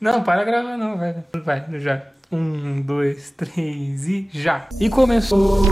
Não, para gravar não, velho. Vai, já. Um, dois, três e já. E começou.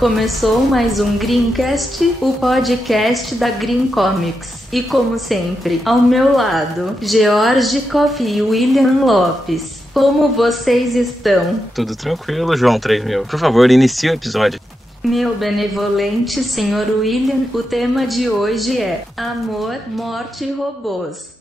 Começou mais um Greencast, o podcast da Green Comics. E como sempre, ao meu lado, George Coffey e William Lopes. Como vocês estão? Tudo tranquilo, João 3000. Por favor, inicie o episódio. Meu benevolente senhor William, o tema de hoje é Amor, Morte e Robôs.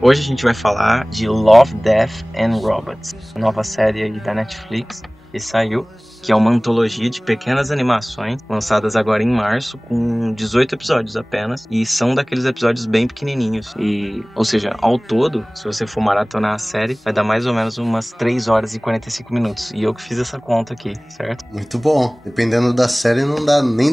Hoje a gente vai falar de Love, Death and Robots, nova série da Netflix que saiu que é uma antologia de pequenas animações lançadas agora em março com 18 episódios apenas e são daqueles episódios bem pequenininhos e, ou seja, ao todo, se você for maratonar a série, vai dar mais ou menos umas 3 horas e 45 minutos. E eu que fiz essa conta aqui, certo? Muito bom. Dependendo da série não dá nem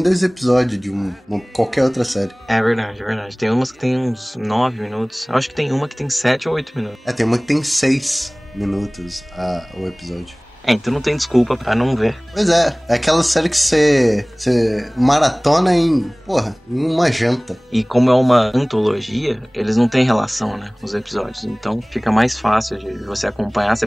dois episódios de um, uma, qualquer outra série. É verdade, é verdade. Tem umas que tem uns 9 minutos. Eu acho que tem uma que tem 7 ou 8 minutos. É, tem uma que tem 6 minutos a, o episódio. É, então não tem desculpa para não ver. Pois é, é aquela série que você, você maratona em, porra, em uma janta. E como é uma antologia, eles não têm relação, né, os episódios. Então fica mais fácil de você acompanhar, você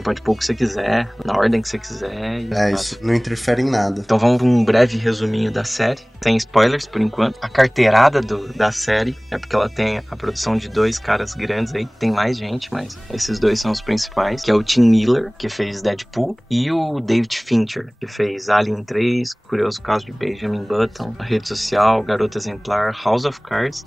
pode pôr o que você quiser, na ordem que você quiser. é, isso não interfere em nada. Então vamos para um breve resuminho da série, sem spoilers por enquanto. A carteirada do, da série é porque ela tem a produção de dois caras grandes aí, tem mais gente, mas esses dois são os principais, que é o Tim Miller, que fez Deadpool, e o David Fincher, que fez Alien 3, Curioso Caso de Benjamin Button, A Rede Social, Garota Exemplar, House of Cards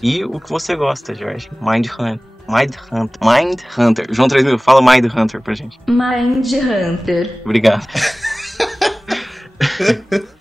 e o que você gosta, Jorge, Mind Hunt. Mind Hunter. Mind Hunter. João 3000, fala Mind Hunter pra gente. Mind Hunter. Obrigado.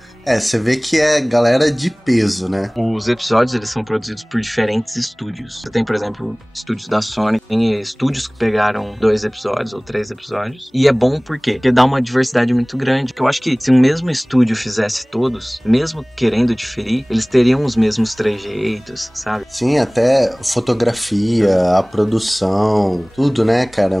É, você vê que é galera de peso, né? Os episódios, eles são produzidos por diferentes estúdios. Você tem, por exemplo, estúdios da Sony, tem estúdios que pegaram dois episódios ou três episódios. E é bom por quê? Porque dá uma diversidade muito grande. Eu acho que se um mesmo estúdio fizesse todos, mesmo querendo diferir, eles teriam os mesmos trejeitos, sabe? Sim, até fotografia, a produção, tudo, né, cara,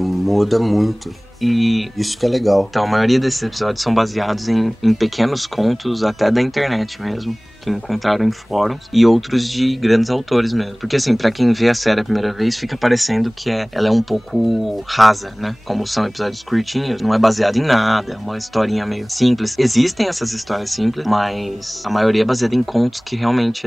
muda muito. E isso que é legal. Então, a maioria desses episódios são baseados em, em pequenos contos, até da internet mesmo que encontraram em fóruns e outros de grandes autores mesmo. Porque assim, para quem vê a série a primeira vez, fica parecendo que é, ela é um pouco rasa, né? Como são episódios curtinhos, não é baseado em nada, é uma historinha meio simples. Existem essas histórias simples, mas a maioria é baseada em contos que realmente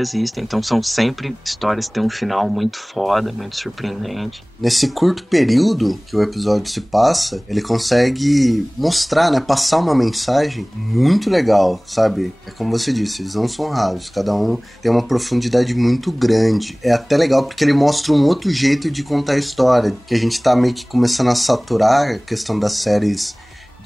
existem. Então são sempre histórias que têm um final muito foda, muito surpreendente. Nesse curto período que o episódio se passa, ele consegue mostrar, né, passar uma mensagem muito legal, sabe? É como você disse, eles não são raros Cada um tem uma profundidade muito grande. É até legal porque ele mostra um outro jeito de contar a história. Que a gente tá meio que começando a saturar a questão das séries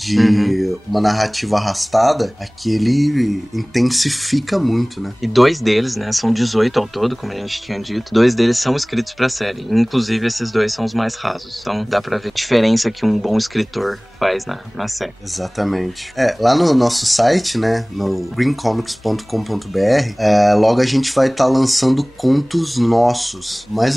de uhum. uma narrativa arrastada, aqui ele intensifica muito, né? E dois deles, né, são 18 ao todo, como a gente tinha dito. Dois deles são escritos para série. Inclusive esses dois são os mais rasos. Então dá para ver a diferença que um bom escritor faz na, na série. Exatamente. É, lá no nosso site, né, no greencomics.com.br, é, logo a gente vai estar tá lançando contos nossos, mais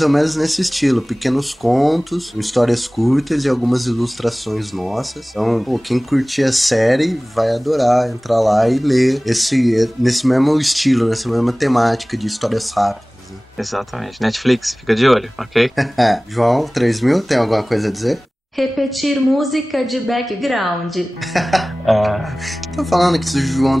ou menos nesse estilo, pequenos contos, histórias curtas e algumas ilustrações nossas. Então, pô, quem curtir a série vai adorar entrar lá e ler esse nesse mesmo estilo, nessa mesma temática de histórias rápidas. Né? Exatamente. Netflix, fica de olho, ok? João, 3000, tem alguma coisa a dizer? Repetir música de background. ah. Tô falando que o João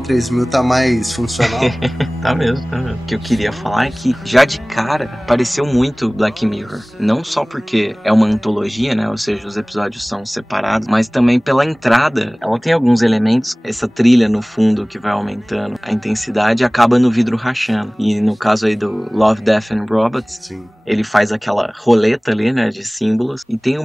3000 tá mais funcional. tá mesmo, tá mesmo. O que eu queria falar é que já de cara pareceu muito Black Mirror. Não só porque é uma antologia, né? Ou seja, os episódios são separados, mas também pela entrada. Ela tem alguns elementos, essa trilha no fundo que vai aumentando a intensidade acaba no vidro rachando. E no caso aí do Love, Death and Robots, Sim. Ele faz aquela roleta ali, né? De símbolos e tem o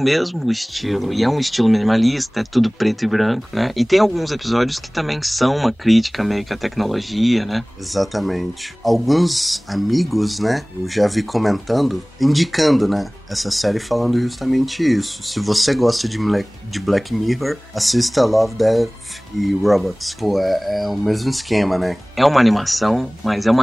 mesmo estilo. E é um estilo minimalista, é tudo preto e branco, né? E tem alguns episódios que também são uma crítica meio que à tecnologia, né? Exatamente. Alguns amigos, né, eu já vi comentando, indicando, né, essa série falando justamente isso. Se você gosta de Black, de Black Mirror, assista Love, Death e Robots. Pô, é, é o mesmo esquema, né? É uma animação, mas é uma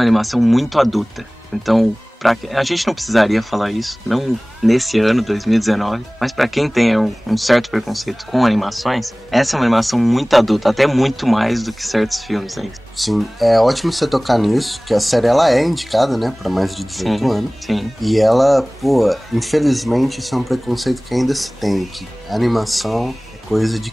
animação muito adulta. Então, Pra, a gente não precisaria falar isso, não nesse ano, 2019, mas para quem tem um, um, certo preconceito com animações, essa é uma animação muito adulta, até muito mais do que certos filmes aí. Sim, é ótimo você tocar nisso, que a série ela é indicada, né, para mais de 18 sim, anos. Sim. E ela, pô, infelizmente isso é um preconceito que ainda se tem, que a animação é coisa de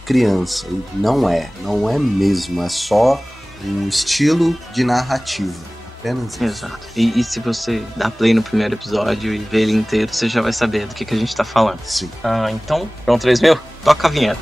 criança. E não é, não é mesmo, é só um estilo de narrativa. Apenas isso. Exato. E, e, se você dá play no primeiro episódio e ver ele inteiro, você já vai saber do que, que a gente tá falando. Sim. Ah, então, pronto, 3 mil? Toca a vinheta.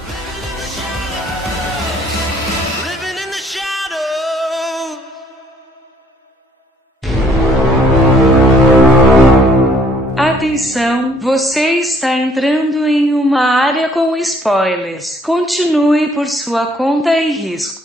Atenção, você está entrando em uma área com spoilers. Continue por sua conta e risco.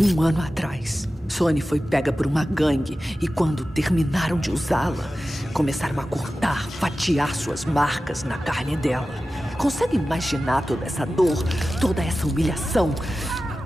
Um ano atrás, Sony foi pega por uma gangue e quando terminaram de usá-la, começaram a cortar, fatiar suas marcas na carne dela. Consegue imaginar toda essa dor, toda essa humilhação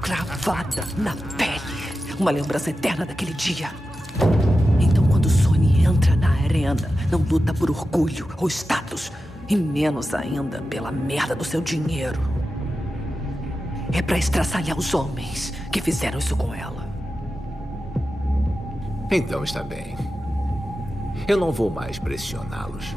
cravada na pele? Uma lembrança eterna daquele dia. Então, quando Sony entra na arena, não luta por orgulho ou status, e menos ainda pela merda do seu dinheiro. É para estraçalhar os homens que fizeram isso com ela. Então está bem. Eu não vou mais pressioná-los.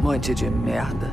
Monte de merda.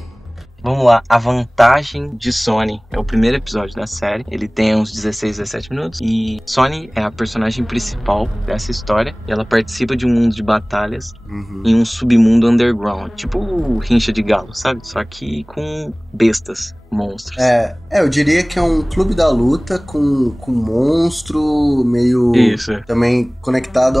Vamos lá, a vantagem de Sony é o primeiro episódio da série. Ele tem uns 16, 17 minutos. E Sony é a personagem principal dessa história. E ela participa de um mundo de batalhas Uhum. em um submundo underground. Tipo o Rincha de Galo, sabe? Só que com bestas, monstros. É, é, eu diria que é um clube da luta com, com monstro, meio. Isso. Também conectado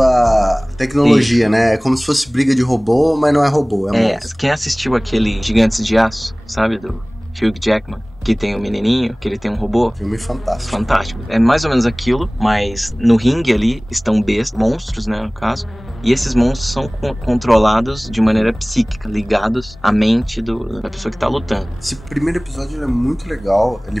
à tecnologia, né? É como se fosse briga de robô, mas não é robô, é, É, monstro. quem assistiu aquele Gigantes de Aço, sabe? Do Hugh Jackman, que tem o menininho, que ele tem um robô. Filme fantástico. Fantástico. É mais ou menos aquilo, mas no ringue ali estão bestas, monstros, né, no caso. E esses monstros são co- controlados de maneira psíquica, ligados à mente do- da pessoa que tá lutando. Esse primeiro episódio é muito legal. Ele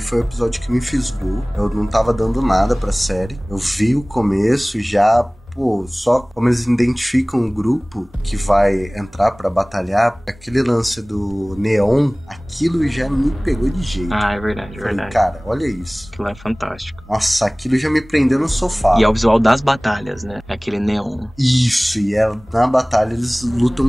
foi o episódio que me fisgou. Eu não tava dando nada pra série. Eu vi o começo já. Pô, só como eles identificam um grupo que vai entrar pra batalhar, aquele lance do neon, aquilo já me pegou de jeito. Ah, é verdade, é verdade. cara, olha isso. Aquilo é fantástico. Nossa, aquilo já me prendeu no sofá. E é o visual das batalhas, né? Aquele neon. Isso, e é, na batalha eles lutam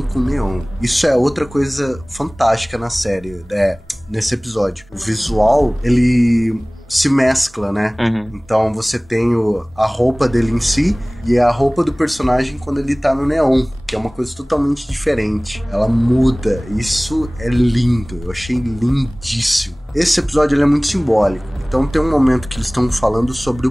com neon. Isso é outra coisa fantástica na série, é, nesse episódio. O visual, ele se mescla, né? Uhum. Então você tem o- a roupa dele em si e a roupa do personagem quando ele tá no neon, que é uma coisa totalmente diferente. Ela muda. Isso é lindo. Eu achei lindíssimo. Esse episódio é muito simbólico. Então tem um momento que eles estão falando sobre o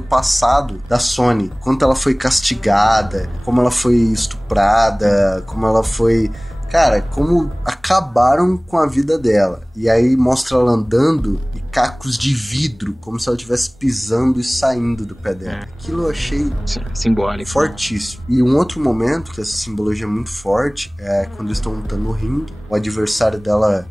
passado da Sony, quanto ela foi castigada, como ela foi estuprada, como ela foi Cara, como acabaram com a vida dela. E aí mostra ela andando e cacos de vidro, como se ela estivesse pisando e saindo do pé dela. É. Aquilo eu achei Sim, Simbólico. fortíssimo. E um outro momento que essa simbologia é muito forte é quando eles estão lutando no ringue. O adversário dela,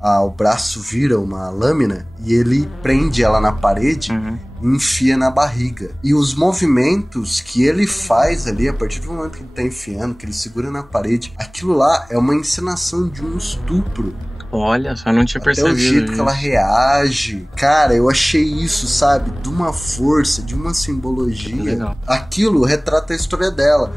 ah, o braço vira uma lâmina e ele prende ela na parede Uhum. Enfia na barriga. E os movimentos que ele faz ali, a partir do momento que ele tá enfiando, que ele segura na parede, aquilo lá é uma encenação de um estupro. Olha, só não tinha Até percebido. o jeito que isso. ela reage. Cara, eu achei isso, sabe? De uma força, de uma simbologia. Legal. Aquilo retrata a história dela.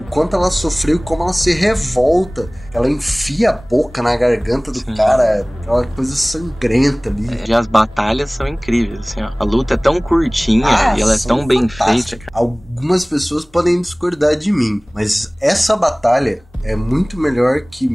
O quanto ela sofreu como ela se revolta. Ela enfia a boca na garganta do Sim. cara. Aquela coisa sangrenta ali. E as batalhas são incríveis, assim, ó. A luta é tão curtinha Ah, e ela é tão bem fantásticas. feita. Algumas pessoas podem discordar de mim, mas essa batalha é muito melhor que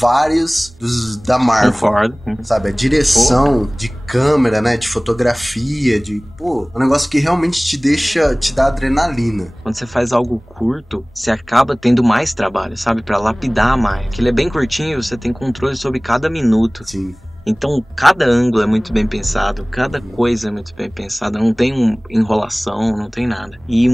vários dos da Marvel. Concordo. Sabe, a direção de câmera, né, de fotografia, de, pô, é um negócio que realmente te deixa, te dá adrenalina. Quando você faz algo curto, você acaba tendo mais trabalho, sabe? Pra lapidar mais. Que ele é bem curtinho, você tem controle sobre cada minuto. Assim, Então, cada ângulo é muito bem pensado, cada coisa é muito bem pensada, não tem um enrolação, não tem nada. E o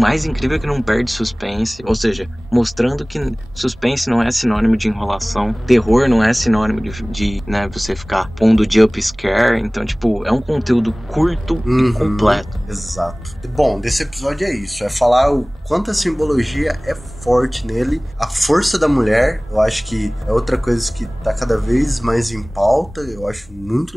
mais incrível é que não perde suspense, ou seja, mostrando que suspense não é sinônimo de enrolação, terror não é sinônimo de, de né, você ficar pondo jump scare. Então, tipo, é um conteúdo curto Uhum. e completo. Exato. Bom, desse episódio é isso. É falar o quanto a simbologia é forte nele. A força da mulher, eu acho que é outra coisa que tá cada vez mais em pauta. Eu acho muito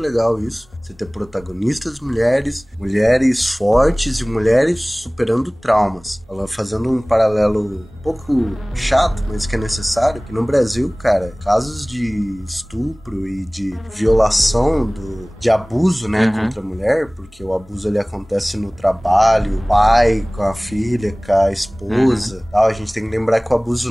legal isso. Você ter protagonistas mulheres, mulheres fortes e mulheres superando traumas. Ela fazendo um paralelo um pouco chato, mas que é necessário, que no Brasil, cara, casos de estupro e de violação do, de abuso, né, Uhum. contra a mulher, porque o abuso ele acontece no trabalho, o pai com a filha, com a esposa, tal. A gente tem que lembrar que o abuso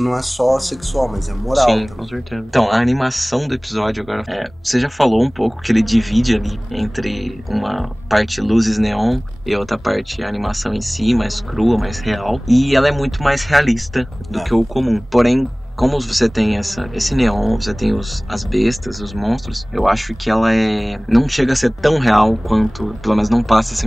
não é só sexual, mas é moral Sim, também. com certeza. Então, a animação do episódio agora, é, você já falou um pouco que ele divide ali entre uma parte luzes neon e outra parte animação em si, mais crua, mais real. E ela é muito mais realista do É. que o comum. Porém, como você tem essa, esse neon, você tem os, as bestas, os monstros, eu acho que ela é. não chega a ser tão real quanto, pelo menos não passa essa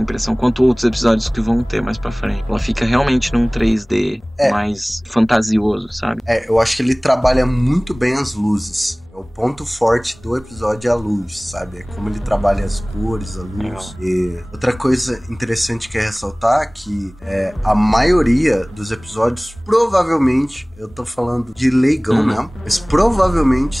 impressão, quanto outros episódios que vão ter mais pra frente. Ela fica realmente num 3D É. mais fantasioso, sabe? É, eu acho que ele trabalha muito bem as luzes. O ponto forte do episódio é a luz, sabe? É como ele trabalha as cores, a luz. E outra coisa interessante que é ressaltar que é, a maioria dos episódios, provavelmente, eu tô falando de leigão, Uhum. né? Mas provavelmente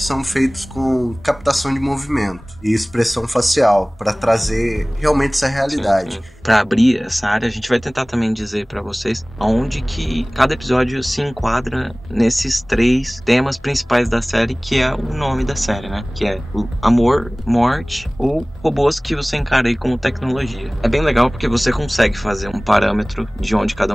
são feitos com captação de movimento e expressão facial para trazer realmente essa realidade. Para abrir essa área, a gente vai tentar também dizer para vocês aonde que cada episódio se enquadra nesses três temas principais da série, que é o nome da série, né? Que é o amor, morte ou robôs que você encara aí como tecnologia. É bem legal porque você consegue fazer um parâmetro de onde cada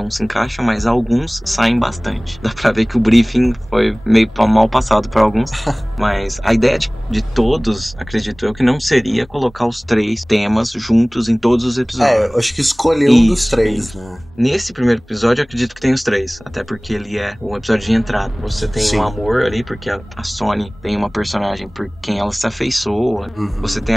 um se encaixa, mas alguns saem bastante. Dá pra ver que o briefing foi meio mal passado para alguns, mas a ideia de, de todos, acredito eu, que não seria colocar os três temas juntos em todos os episódios. É, acho que escolheu um dos três, né? Nesse primeiro episódio, eu acredito que tem os três. Até porque ele é um episódio de entrada. Você tem Sim. um amor ali, porque a, a Sony tem uma personagem por quem ela se afeiçoa. Uhum. Você tem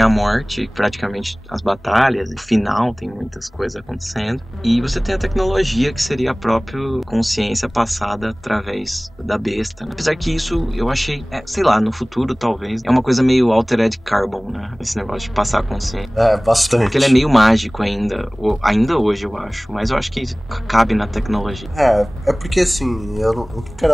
a morte, praticamente as batalhas, e final tem muitas coisas acontecendo. E você tem a tecnologia, que seria a própria consciência passada através da besta. né? Apesar que isso eu achei, é, sei lá, no futuro talvez, é uma coisa meio Altered Carbon, né? Esse negócio de passar a consciência. É, bastante. Porque ele é meio mágico ainda, o- ainda hoje eu acho, mas eu acho que cabe na tecnologia. É, é porque assim, eu não, eu não quero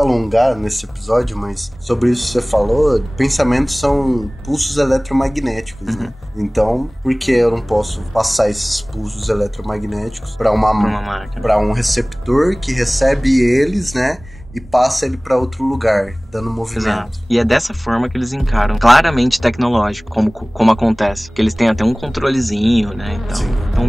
alongar nesse episódio, mas sobre isso que você falou, pensamentos são pulsos eletromagnéticos, né? Então, por que eu não posso passar esses pulsos eletromagnéticos para uma, Pra uma máquina. para um receptor que recebe eles, né? E passa ele para outro lugar, dando movimento. Exato. E é dessa forma que eles encaram, claramente tecnológico, como, como acontece. Que eles têm até um controlezinho, né? Então, Sim. então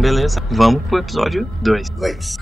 beleza. Vamos pro episódio 2. Dois.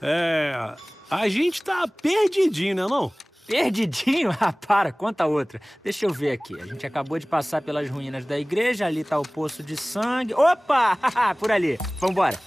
É. A gente tá perdidinho, né não? Perdidinho? Ah, para, conta outra. Deixa eu ver aqui. A gente acabou de passar pelas ruínas da igreja, ali tá o poço de sangue. Opa! Por ali. Vambora.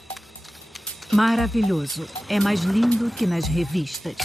Maravilhoso. É mais lindo que nas revistas.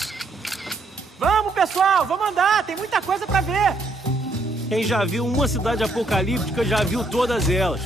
Vamos, pessoal, vamos andar, tem muita coisa pra ver. Quem já viu uma cidade apocalíptica já viu todas elas.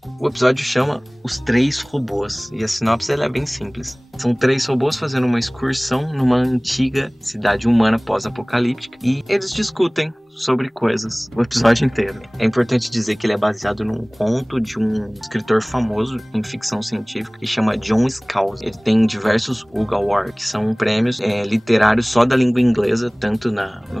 O episódio chama Os Três Robôs. E a sinopse ela é bem simples. São três robôs fazendo uma excursão numa antiga cidade humana pós-apocalíptica. E eles discutem sobre coisas o episódio inteiro. É importante dizer que ele é baseado num conto de um escritor famoso em ficção científica que chama John Scalzi. Ele tem diversos Hugo Award, que são prêmios é, literários só da língua inglesa, tanto na, no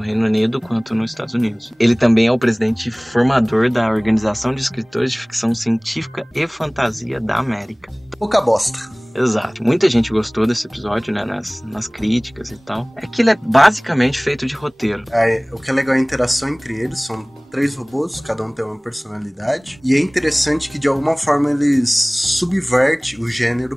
Reino Unido quanto nos Estados Unidos. Ele também é o presidente formador da Organização de Escritores de Ficção Científica e Fantasia da América. Pouca bosta. Exato. Muita gente gostou desse episódio, né? Nas, nas críticas e tal. É que ele é basicamente feito de roteiro. Aí, o que é legal é a interação entre eles, são três robôs, cada um tem uma personalidade. E é interessante que de alguma forma eles subverte o gênero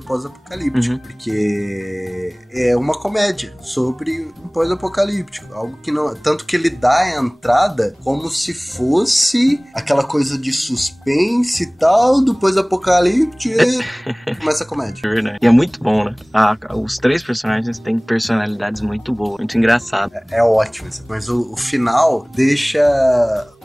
pós-apocalíptico, Uhum. porque é uma comédia sobre um pós-apocalíptico, algo que não, tanto que ele dá a entrada como se fosse aquela coisa de suspense e tal, do pós-apocalíptico e começa a comédia. É verdade. E é muito bom, né? Ah, os três personagens têm personalidades muito boas, muito engraçadas. É ótimo, mas o, o final deixa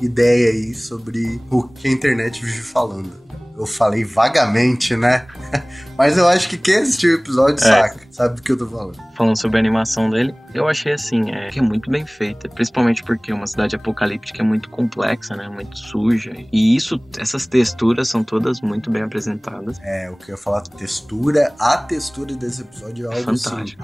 ideia aí sobre o que a internet vive falando. Eu falei vagamente, né? Mas eu acho que quem assistiu o episódio É. saca, sabe do que eu tô falando. Falando sobre a animação dele, eu achei assim, é, que é muito bem feita. Principalmente porque uma cidade apocalíptica é muito complexa, né? Muito suja. E isso, essas texturas são todas muito bem apresentadas. É, o que eu ia falar, textura, a textura desse episódio é algo assim, Fantástico,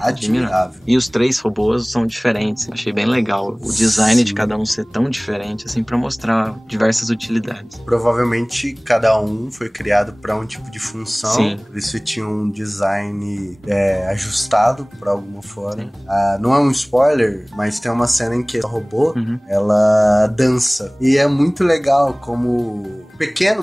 admirável. E os três robôs são diferentes. Achei bem legal o design de cada um ser tão diferente, assim, pra mostrar diversas utilidades. Provavelmente cada um foi criado para um tipo de função. Sim. Por isso tinha um design é, ajustado para alguma forma. Ah, não é um spoiler, mas tem uma cena em que a robô Uhum. ela dança. E é muito legal como o pequeno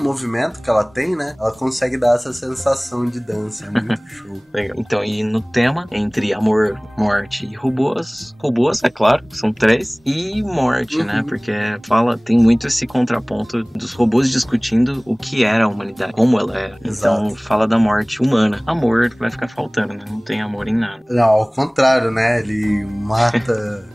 movimento que ela tem, né? Ela consegue dar essa sensação de dança. É muito show. Legal. Então, e no tema, entre amor, morte e robôs, robôs, é claro, são três, e morte, né? Porque fala, tem muito esse contraponto dos robôs discutindo o que era a humanidade, como ela era. Então, fala da morte humana. Amor vai ficar faltando, né? Não tem amor em nada. Não, ao contrário, né? Ele mata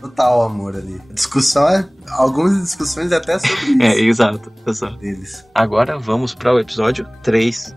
total amor ali. A discussão é. Algumas discussões é até sobre isso. É, exato, exato. Deles. Agora vamos para o episódio 3.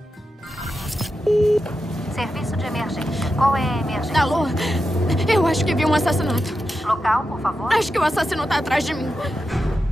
Serviço de emergência. Qual é a emergência? Alô? Eu acho que vi um assassinato. Local, por favor. Acho que o assassino tá atrás de mim.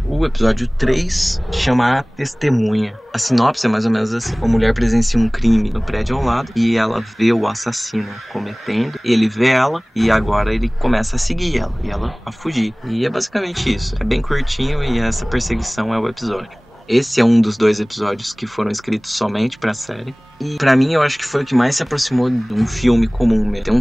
O episódio 3 chama A Testemunha. A sinopse é mais ou menos assim: uma mulher presencia um crime no prédio ao lado e ela vê o assassino cometendo. Ele vê ela e agora ele começa a seguir ela e ela a fugir. E é basicamente isso. É bem curtinho e essa perseguição é o episódio. Esse é um dos dois episódios que foram escritos somente pra série. E pra mim eu acho que foi o que mais se aproximou de um filme comum mesmo. Tem um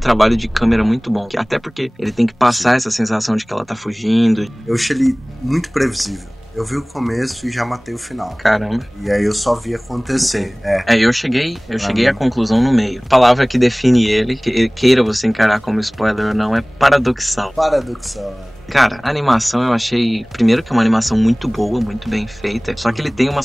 trabalho de câmera muito bom. Até porque ele tem que passar essa sensação de que ela tá fugindo. Eu achei ele muito previsível. Eu vi o começo e já matei o final. Caramba. E aí eu só vi acontecer. É. É, eu cheguei, eu Pra cheguei à mim. conclusão no meio. A palavra que define ele, que- queira você encarar como spoiler ou não, é paradoxal. Paradoxal. é. Cara, a animação eu achei, primeiro que é uma animação muito boa, muito bem feita, só que ele tem umas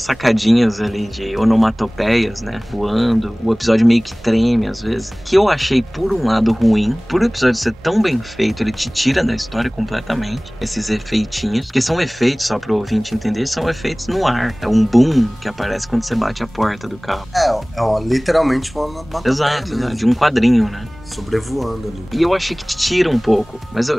sacadinhas ali de onomatopeias, né, voando, o episódio meio que treme às vezes, que eu achei por um lado ruim, por o episódio ser tão bem feito, ele te tira da história completamente, esses efeitinhos, que são efeitos, só pro ouvinte entender, são efeitos no ar, é um boom que aparece quando você bate a porta do carro. É, é ó, literalmente uma, uma Exato, exato, de um quadrinho, né? sobrevoando ali. E eu achei que te tira um pouco. Mas eu,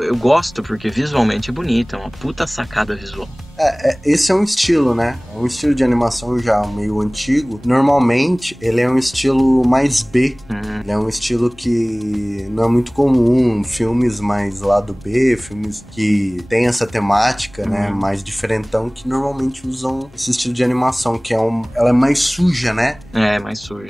eu gosto porque visualmente é bonito, é uma puta sacada visual. É, é, esse é um estilo, né? É um estilo de animação já meio antigo. Normalmente, ele é um estilo mais B. Uhum. Ele é um estilo que não é muito comum. Filmes mais lado B, filmes que tem essa temática, né? Uhum. Mais diferentão, que normalmente usam esse estilo de animação, que é um. Ela é mais suja, né? É, mais sujo.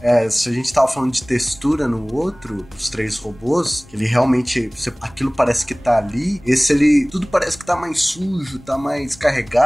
É, se a gente tava falando de textura no outro, os três robôs, ele realmente. aquilo parece que tá ali. Esse ele. Tudo parece que tá mais sujo, tá mais carregado.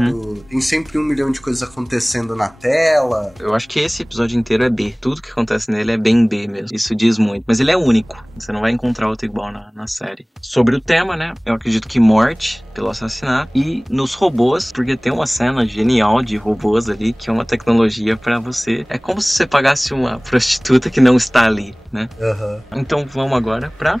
Tem sempre um milhão de coisas acontecendo na tela. Eu acho que esse episódio inteiro é B. Tudo que acontece nele é bem B mesmo. Isso diz muito. Mas ele é único. Você não vai encontrar outro igual na, na série. Sobre o tema, né? Eu acredito que morte pelo assassinato. E nos robôs, porque tem uma cena genial de robôs ali, que é uma tecnologia pra você. É como se você pagasse uma prostituta que não está ali, né? Aham. Então vamos agora pra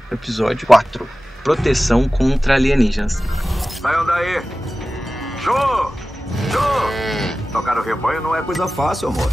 episódio 4. Proteção contra alienígenas. Saiam daí! Jô! Jô! Tocar o rebanho não é coisa fácil, amor.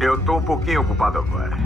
Eu tô um pouquinho ocupado agora.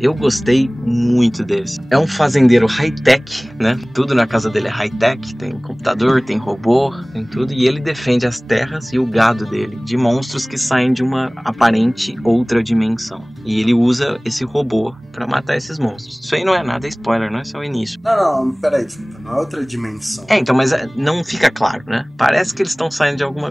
Eu gostei muito desse. É um fazendeiro high-tech, né? Tudo na casa dele é high-tech. Tem computador, tem robô, tem tudo. E ele defende as terras e o gado dele de monstros que saem de uma aparente outra dimensão. E ele usa esse robô pra matar esses monstros. Isso aí não é nada spoiler, não é só o início. Não, não, peraí, desculpa, não é outra dimensão. É, então, mas é, não fica claro, né? Parece que eles estão saindo de alguma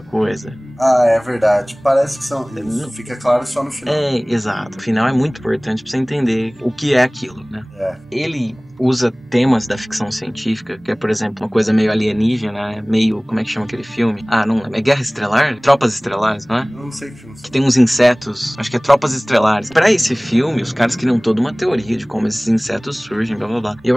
coisa. Ah, é verdade. Parece que são. Isso fica claro só no final. É, exato. O final é muito importante pra você entender o que é aquilo, né? É. Ele usa temas da ficção científica, que é, por exemplo, uma coisa meio alienígena, né? meio. Como é que chama aquele filme? Ah, não lembro. É Guerra Estrelar? Tropas Estelares, não é? Não sei que filme. Que tem uns insetos, acho que é Tropas Estelares. Pra esse filme, os caras criam toda uma teoria de como esses insetos surgem, blá blá blá. E eu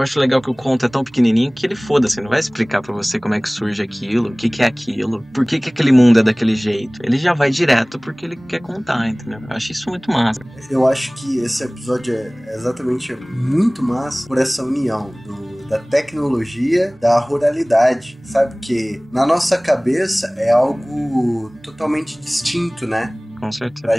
acho legal que o conto é tão pequenininho que ele foda-se, não vai explicar pra você como é que surge aquilo, o que, que é aquilo, por que, que aquele mundo é daquele jeito. Ele já vai direto porque ele quer contar, entendeu? Eu acho isso muito massa. Eu acho que esse episódio é exatamente muito massa por essa união do da tecnologia, da ruralidade, sabe? Que na nossa cabeça é algo totalmente distinto, né? Com certeza. Pra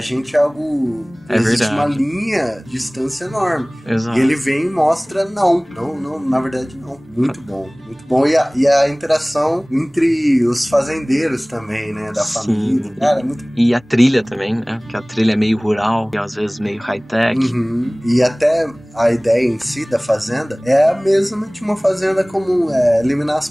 gente é algo. É existe verdade. uma linha, distância enorme. Exato. E ele vem e mostra não. Não, não, na verdade não. Muito bom. Muito bom. E a, e a interação entre os fazendeiros também, né? Da Sim. família. Cara, é muito. E a trilha também, né? Que a trilha é meio rural e às vezes meio high-tech. Uhum. E até a ideia em si da fazenda é a mesma de uma fazenda comum, é eliminar as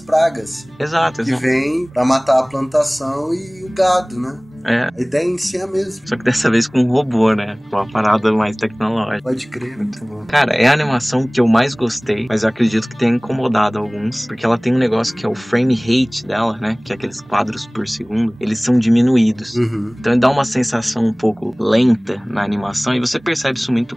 pragas. Exato, Que exato. vem pra matar a plantação e o gado, né? É. A ideia em si é a mesma. Só que dessa vez com um robô, né? Com uma parada mais tecnológica. Pode crer, muito bom. Cara, é a animação que eu mais gostei, mas eu acredito que tenha incomodado alguns, porque ela tem um negócio que é o frame rate dela, né? Que é aqueles quadros por segundo, eles são diminuídos. Uhum. Então ele dá uma sensação um pouco lenta na animação e você percebe isso muito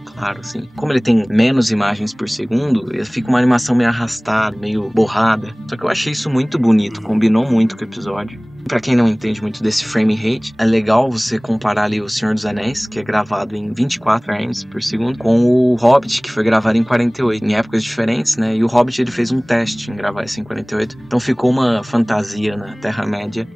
claro, assim. Como ele tem menos imagens por segundo, ele fica uma animação meio arrastada, meio borrada. Só que eu achei isso muito bonito, combinou muito com o episódio. Pra quem não entende muito desse frame rate, é legal você comparar ali o Senhor dos Anéis, que é gravado em 24 frames por segundo, com o Hobbit, que foi gravado em 48, em épocas diferentes, né? E o Hobbit ele fez um teste em gravar isso em 48. Então ficou uma fantasia na Terra-média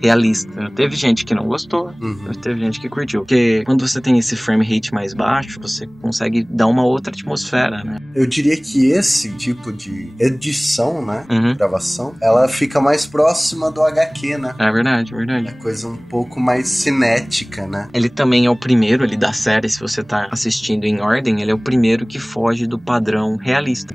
realista. Teve gente que não gostou, Uhum. mas teve gente que curtiu. Porque quando você tem esse frame rate mais baixo, você consegue dar uma outra atmosfera, né? Eu diria que esse tipo de edição, né? Uhum. Gravação, ela fica mais próxima do HQ, né? É verdade, é verdade. É coisa um pouco mais cinética, né? Ele também é o primeiro ali da série, se você tá assistindo em ordem, ele é o primeiro que foge do padrão realista.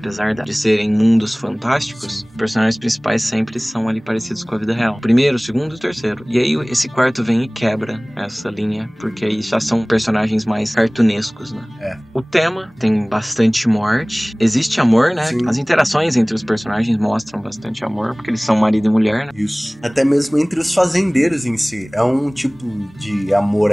Apesar de serem mundos fantásticos, os personagens principais sempre são ali parecidos com a vida real. Primeiro, segundo e terceiro. E aí esse quarto vem e quebra essa linha, porque aí já são personagens mais cartunescos, né? É. O tema tem bastante morte. Existe amor, né? Sim. As interações entre os personagens mostram bastante amor, porque eles são marido e mulher, né? Isso. Até mesmo entre os fazendeiros em si. É um tipo de amor,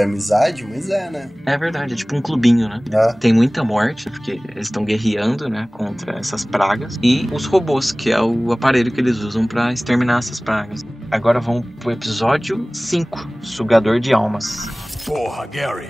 amizade, mas é, né? É verdade, é tipo um clubinho, né? É. Tem muita morte, porque eles estão guerreando, né, contra essas pragas. E os robôs, que é o aparelho que eles usam pra exterminar essas pragas. Agora vamos pro episódio 5, Sugador de Almas. Porra, Gary.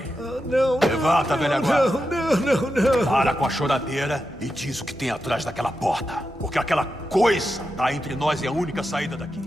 Não. Levanta, velha guarda. Não, não, não, não. Para com a choradeira e diz o que tem atrás daquela porta. Porque aquela coisa tá entre nós e a única saída daqui.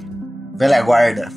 Velha guarda.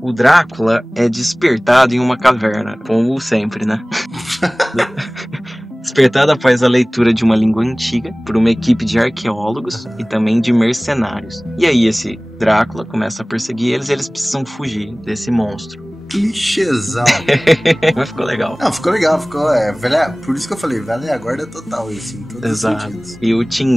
O Drácula é despertado em uma caverna, como sempre, né? Despertado após a leitura de uma língua antiga por uma equipe de arqueólogos e também de mercenários. E aí esse Drácula começa a perseguir eles e eles precisam fugir desse monstro. Clichêzão. Mas ficou legal. Não, ficou legal, ficou. É, velha, por isso que eu falei, velha guarda total, isso, em todos Exato. os sentidos. E o Tim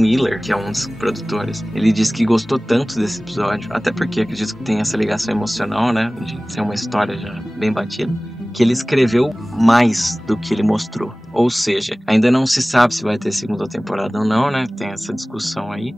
Miller, que é um dos produtores, ele disse que gostou tanto desse episódio, até porque acredito que tem essa ligação emocional, né? De ser uma história já bem batida. Que ele escreveu mais do que ele mostrou. Ou seja, ainda não se sabe se vai ter segunda temporada ou não, né? Tem essa discussão aí.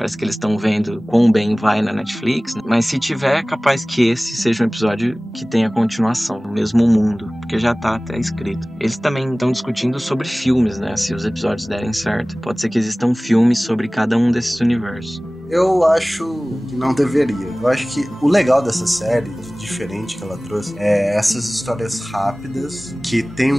Parece que eles estão vendo quão bem vai na Netflix. Mas se tiver, é capaz que esse seja um episódio que tenha continuação, no mesmo mundo, porque já tá até escrito. Eles também estão discutindo sobre filmes, né? Se os episódios derem certo. Pode ser que existam filmes sobre cada um desses universos. Eu acho que não deveria. Eu acho que o legal dessa série, de diferente que ela trouxe, é essas histórias rápidas que tem um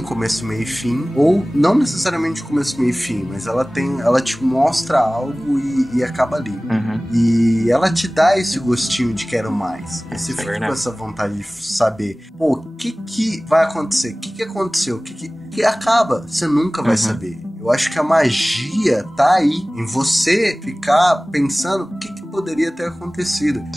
começo, meio e fim, ou não necessariamente começo, meio e fim, mas ela tem, ela te mostra algo e, e acaba ali. Uhum. E ela te dá esse gostinho de quero mais. Você É fica verdade. com essa vontade de saber, pô, o que que vai acontecer? O que que aconteceu? O que que, que acaba? Você nunca vai Uhum. saber. Eu acho que a magia tá aí, em você ficar pensando o que, que poderia ter acontecido.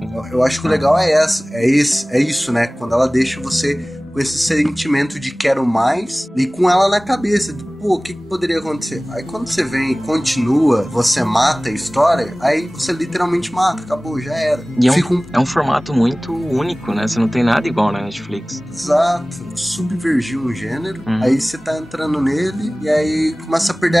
Eu, eu acho que o legal é essa, é esse, é isso, né? Quando ela deixa você com esse sentimento de quero mais e com ela na cabeça, de, pô, o que, que poderia acontecer? Aí quando você vem e continua, você mata a história, aí você literalmente mata, acabou, já era. E é um, um é um formato muito único, né? Você não tem nada igual na Netflix. Exato, subvergiu um gênero, Uhum. aí você tá entrando nele e aí começa a perder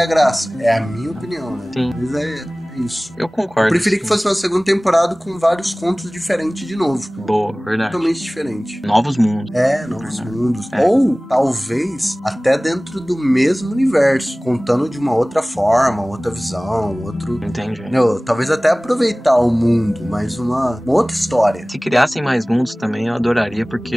a graça. É a minha opinião, né? Sim. Mas É isso. Eu concordo. Eu preferi sim. que fosse uma segunda temporada com vários contos diferentes de novo. Boa, verdade. Totalmente diferente. Novos mundos. É, novos mundos. É. Ou talvez até dentro do mesmo universo, contando de uma outra forma, outra visão, outro. Entendi. Entendeu? Talvez até aproveitar o mundo, mas uma, uma outra história. Se criassem mais mundos também, eu adoraria, porque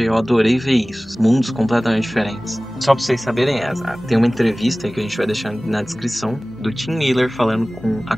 eu adorei ver isso. Mundos completamente diferentes. Só pra vocês saberem essa, tem uma entrevista que a gente vai deixar na descrição do Tim Miller falando com a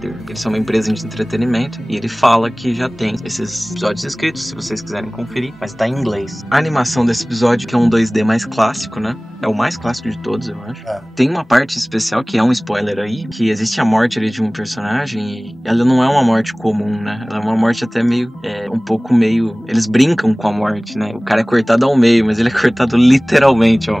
Eles são uma empresa de entretenimento e ele fala que já tem esses episódios escritos, se vocês quiserem conferir, mas tá em inglês. A animação desse episódio, que é um 2D mais clássico, né? É o mais clássico de todos, eu acho. É. Tem uma parte especial que é um spoiler aí, que existe a morte ali de um personagem e ela não é uma morte comum, né? Ela é uma morte até meio, é, um pouco meio... Eles brincam com a morte, né? O cara é cortado ao meio, mas ele é cortado literalmente ao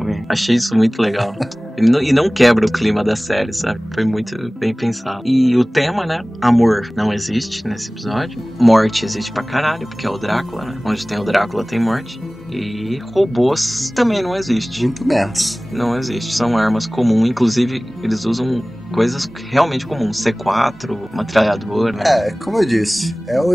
meio. Achei isso muito legal. E não, quebra o clima da série, sabe? Foi muito bem pensado. E o tema, né? Amor não existe nesse episódio. Morte existe pra caralho, porque é o Drácula, né? Onde tem o Drácula tem morte. E robôs também não existe. Muito menos. Não existe. São armas comuns. Inclusive, eles usam coisas realmente comuns. C4, metralhador, né? É, como eu disse, é o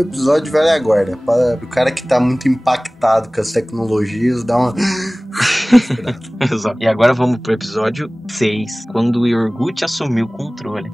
episódio velha guarda. Para o cara que tá muito impactado com as tecnologias, dá uma. Exato. E agora vamos pro episódio 6, quando o Yorgut assumiu o controle.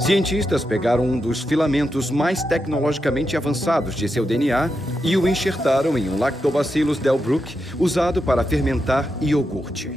Cientistas pegaram um dos filamentos mais tecnologicamente avançados de seu DNA e o enxertaram em um Lactobacillus delbruck usado para fermentar iogurte.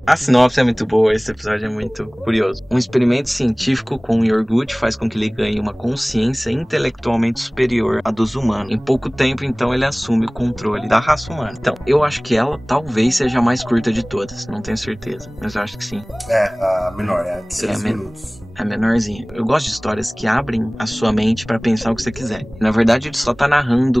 A sinopse é muito boa, esse episódio é muito curioso. Um experimento científico com o Yorgut faz com que ele ganhe uma consciência intelectualmente superior à dos humanos. Em pouco tempo, então, ele assume o controle da raça humana. Então, eu acho que ela talvez seja a mais curta de todas, não tenho certeza, mas eu acho que sim. É, a menor, é de 6 É, men- minutos. É menorzinha. Eu gosto de histórias que abrem a sua mente pra pensar o que você quiser. Na verdade, ele só tá narrando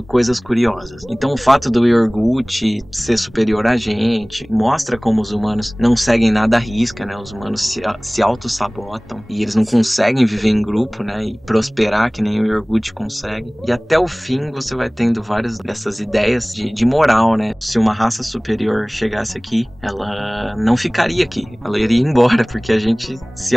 coisas curiosas. Então, o fato do Yorgut ser superior a gente mostra como os humanos não seguem nada à risca, né? Os humanos se, se auto-sabotam e eles não conseguem viver em grupo, né? E prosperar que nem o Yorgut consegue. E até o fim você vai tendo várias dessas ideias de, de moral, né? Se uma raça superior chegasse aqui, ela não ficaria aqui. Ela iria embora, porque a gente se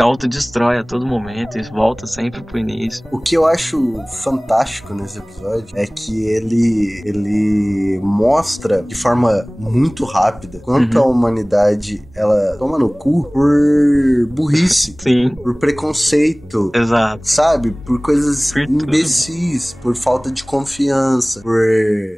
autodestrói a todo momento e volta sempre pro início. O que eu acho fantástico nesse episódio é que ele ele mostra de forma muito rápida quanto Uhum. a humanidade ela toma no cu por burrice, Sim. por preconceito, Exato. sabe, por coisas imbecis, por falta de confiança, por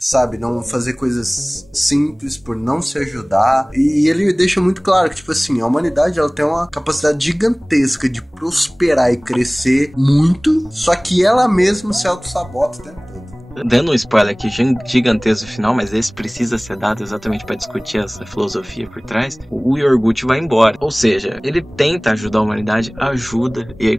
sabe não fazer coisas simples, por não se ajudar. E ele deixa muito claro que tipo assim a humanidade ela tem uma capacidade gigantesca de prosperar e crescer muito, só que ela mesma se auto-sabota o tempo todo. Dando um spoiler aqui gigantesco no final, mas esse precisa ser dado exatamente pra discutir essa filosofia por trás. O Yorgut vai embora. Ou seja, ele tenta ajudar a humanidade, ajuda, e aí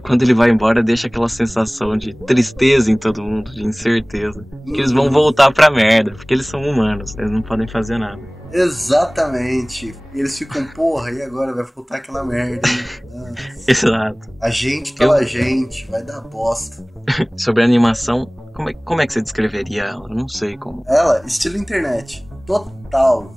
quando ele vai embora, deixa aquela sensação de tristeza em todo mundo, de incerteza. Que eles vão voltar pra merda, porque eles são humanos, eles não podem fazer nada. Exatamente. E eles ficam, porra, e agora vai voltar aquela merda. Exato. a gente pela gente, vai dar bosta. Sobre a animação, como é, como é que você descreveria ela? Eu não sei como. Ela, estilo internet. Total.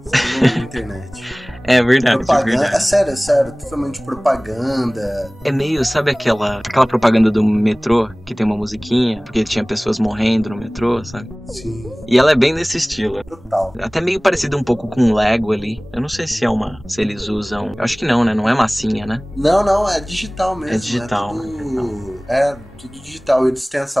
Estilo internet. É verdade, é propaganda. verdade. É sério, é sério. Totalmente propaganda. É meio, sabe aquela, aquela propaganda do metrô que tem uma musiquinha, porque tinha pessoas morrendo no metrô, sabe? Sim. E ela é bem nesse estilo. Total. Até meio parecido um pouco com Lego ali. Eu não sei se é uma. Se eles usam. Eu acho que não, né? Não é massinha, né? Não, não, é digital mesmo. É digital, É tudo, é tudo digital. Eles têm essa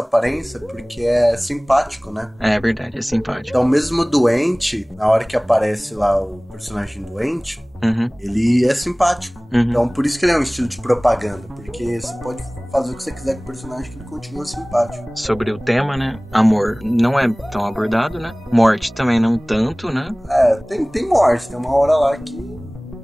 aparência porque é simpático, né? É verdade, é simpático. Então, mesmo doente, na hora que aparece lá o personagem doente, Uhum. ele é simpático. Uhum. Então, por isso que ele é um estilo de propaganda. Porque você pode fazer o que você quiser com o personagem que ele continua simpático. Sobre o tema, né? Amor não é tão abordado, né? Morte também não tanto, né? É, tem, tem morte. Tem uma hora lá que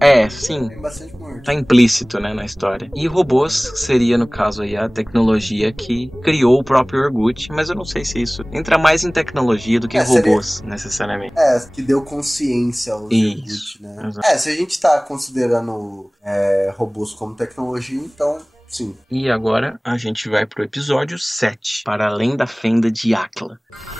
É, sim. tem bastante morte. Tá implícito, né, na história. E robôs seria, no caso aí, a tecnologia que criou o próprio Orgut, mas eu não sei se isso entra mais em tecnologia do que É, seria- robôs, necessariamente. É, que deu consciência aos Isso, Yorgut, né? exato. É, se a gente tá considerando é, robôs como tecnologia, então, sim. E agora a gente vai pro episódio 7, para além da fenda de Akla.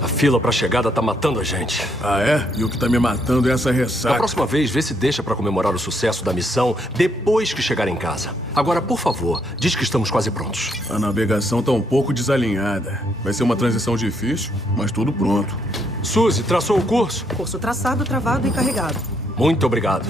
A fila pra chegada tá matando a gente. Ah, é? E o que tá me matando é essa Da ressaca. próxima vez, vê se deixa pra comemorar o sucesso da missão depois que chegar em casa. Agora, por favor, diz que estamos quase prontos. A navegação tá um pouco desalinhada. Vai ser uma transição difícil, mas tudo pronto. Suzy, traçou o curso? Curso traçado, travado e carregado. Muito obrigado.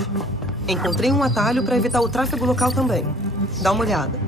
Encontrei um atalho para evitar o tráfego local também. Dá uma olhada.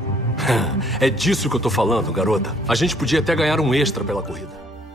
É disso que eu tô falando, garota. A gente podia até ganhar um extra pela corrida.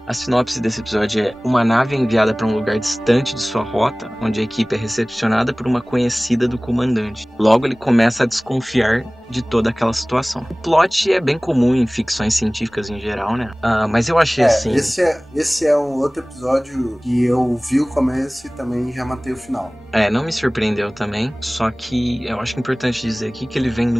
A sinopse desse episódio é: uma nave é enviada para um lugar distante de sua rota, onde a equipe é recepcionada por uma conhecida do comandante. Logo, ele começa a desconfiar de toda aquela situação. O plot é bem comum em ficções científicas em geral, né? Ah, mas eu achei É, assim. esse, é, esse é um outro episódio que eu vi o começo e também já matei o final. É, não me surpreendeu também, só que eu acho importante dizer aqui que ele vem de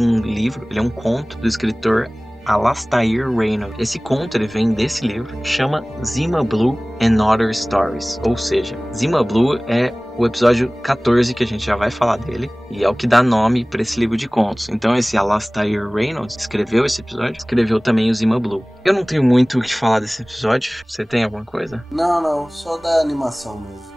um livro, ele é um conto do escritor Alastair Reynolds. Esse conto ele vem desse livro, chama Zima Blue and Other Stories, ou seja, Zima Blue é o episódio 14 que a gente já vai falar dele e é o que dá nome para esse livro de contos. Então esse Alastair Reynolds escreveu esse episódio, escreveu também o Zima Blue. Eu não tenho muito o que falar desse episódio. Você tem alguma coisa? Não, não, só da animação mesmo.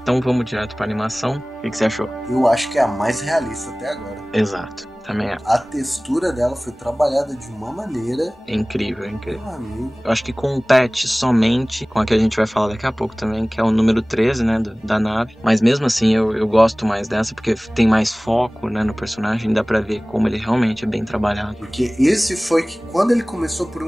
Então vamos direto para animação. O que que você achou? Eu acho que é a mais realista até agora. Exato. Também é. A textura dela foi trabalhada de uma maneira. É incrível, é incrível. Amigo. Eu acho que compete somente com a que a gente vai falar daqui a pouco também, que é o número 13, né, do- da nave. Mas mesmo assim, eu, eu gosto mais dessa, porque tem mais foco, né, no personagem, dá pra ver como ele realmente é bem trabalhado. Porque esse foi que, quando ele começou, por um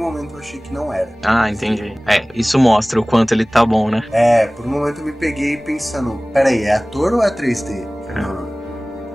momento eu achei que não era. Ah, entendi. É, isso mostra o quanto ele tá bom, né? É, por um momento eu me peguei pensando: peraí, é ator ou é 3D? Não, não.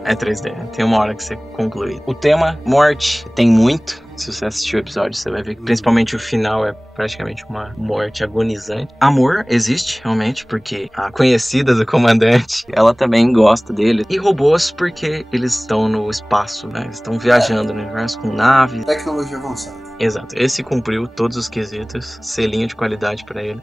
É 3D, tem uma hora que você conclui. O tema morte tem muito. Se você assistir o episódio, você vai ver que principalmente o final é praticamente uma morte agonizante. Amor existe, realmente, porque a conhecida do comandante, ela também gosta dele. E robôs, porque eles estão no espaço, né? Eles estão viajando no universo com naves. Tecnologia avançada. Exato. Esse cumpriu todos os quesitos. Selinho de qualidade pra ele.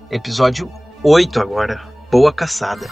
Episódio 8 agora. Boa caçada.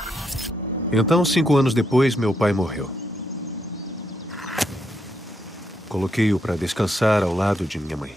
Então, cinco anos depois, meu pai morreu. Coloquei-o para descansar ao lado de minha mãe.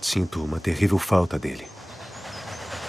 Sinto uma terrível falta dele.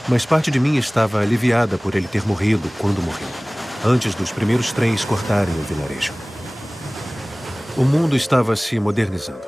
Mas parte de mim estava aliviada por ele ter morrido quando morreu, antes dos primeiros trens cortarem o vilarejo. O mundo estava se modernizando.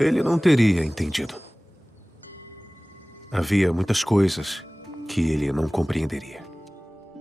Ele não teria entendido. Havia muitas coisas que ele não compreenderia.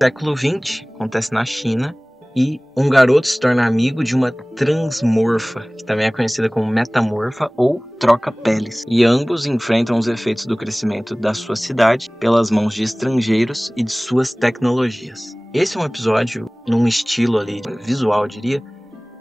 século XX, acontece na China, e um garoto se torna amigo de uma transmorfa, que também é conhecida como metamorfa ou troca-peles. E ambos enfrentam os efeitos do crescimento da sua cidade pelas mãos de estrangeiros e de suas tecnologias. Esse é um episódio num estilo ali visual, diria,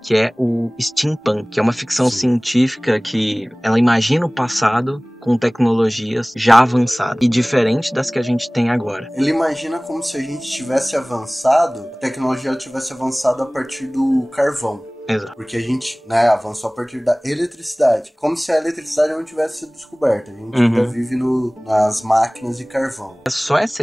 que é o steampunk, que é uma ficção científica que ela imagina o passado com tecnologias já avançadas e diferente das que a gente tem agora. Ele imagina como se a gente tivesse avançado, a tecnologia tivesse avançado a partir do carvão. Exato. Porque a gente né, avançou a partir da eletricidade. Como se a eletricidade não tivesse sido descoberta. A gente Uhum. ainda vive no, nas máquinas de carvão. Só essa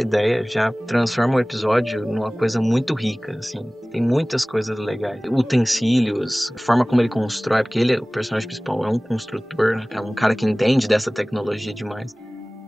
ideia já transforma o episódio numa coisa muito rica, assim. Tem muitas coisas legais. Utensílios, a forma como ele constrói, porque ele, o personagem principal, é um construtor, né? É um cara que entende dessa tecnologia demais.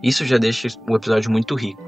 Isso já deixa o episódio muito rico.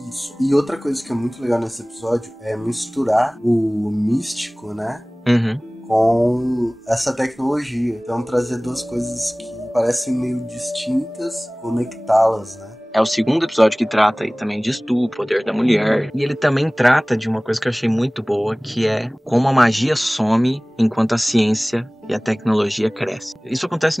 Isso. E outra coisa que é muito legal nesse episódio é misturar o místico, né? Uhum. Com essa tecnologia. Então trazer duas coisas que parecem meio distintas, conectá-las, né? É o segundo episódio que trata aí também de estupro, poder da mulher. E ele também trata de uma coisa que eu achei muito boa, que é como a magia some enquanto a ciência e a tecnologia crescem. Isso acontece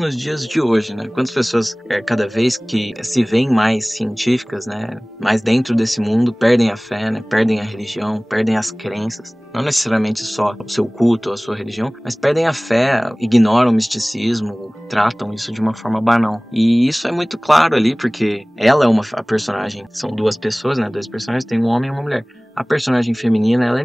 nos dias de hoje, né? Quantas pessoas, é, cada vez que se veem mais científicas, né? Mais dentro desse mundo, perdem a fé, né? Perdem a religião, perdem as crenças. Não necessariamente só o seu culto ou a sua religião, mas perdem a fé, ignoram o misticismo, tratam isso de uma forma banal. E isso é muito claro ali, porque ela é uma a personagem, são duas pessoas, né? Dois personagens, tem um homem e uma mulher. A personagem feminina, ela é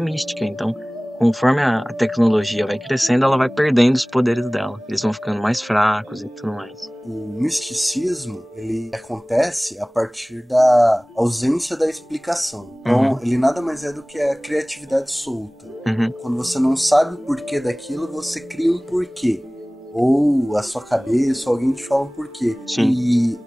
mística, então conforme a, a tecnologia vai crescendo, ela vai perdendo os poderes dela. Eles vão ficando mais fracos e tudo mais. O misticismo, ele acontece a partir da ausência da explicação. Então, Uhum. ele nada mais é do que a criatividade solta. Uhum. Quando você não sabe o porquê daquilo, você cria um porquê. Ou a sua cabeça, ou alguém te fala um porquê. Sim. E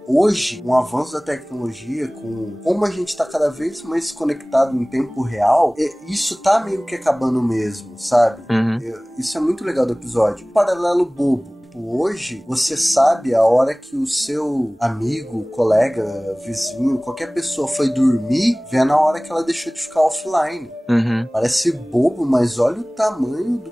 hoje, com o avanço da tecnologia, com como a gente tá cada vez mais conectado em tempo real, é- isso tá meio que acabando mesmo, sabe? Uhum. Isso é muito legal do episódio. Paralelo bobo. Tipo, Hoje, você sabe a hora que o seu amigo, colega, vizinho, qualquer pessoa foi dormir, vê na hora que ela deixou de ficar offline. Uhum. Parece bobo, mas olha o tamanho do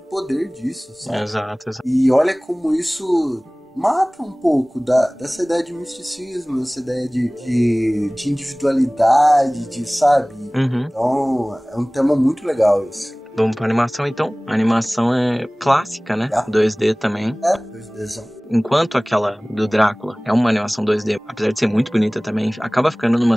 poder disso, sabe? Exato, exato. E olha como isso mata um pouco da, dessa ideia de misticismo, dessa ideia de, de, de individualidade, de, sabe? Uhum. Então, é um tema muito legal esse. Vamos pra animação então. A animação é clássica, né? 2D também. É, 2Dzão. Enquanto aquela do Drácula é uma animação 2D, apesar de ser muito bonita também, acaba ficando numa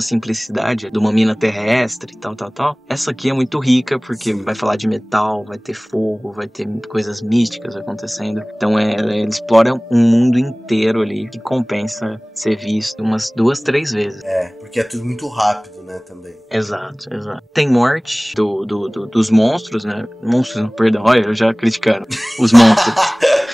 simplicidade de uma mina terrestre e tal, tal, tal. Essa aqui é muito rica porque vai falar de metal, vai ter fogo, vai ter coisas místicas acontecendo. Então é, ela explora um mundo inteiro ali que compensa ser visto umas duas, três vezes. É, porque é tudo muito rápido, né, também. Exato, exato. Tem morte do, do- do- dos monstros, né? Monstros, não, perdão, olha, eu já criticando os monstros.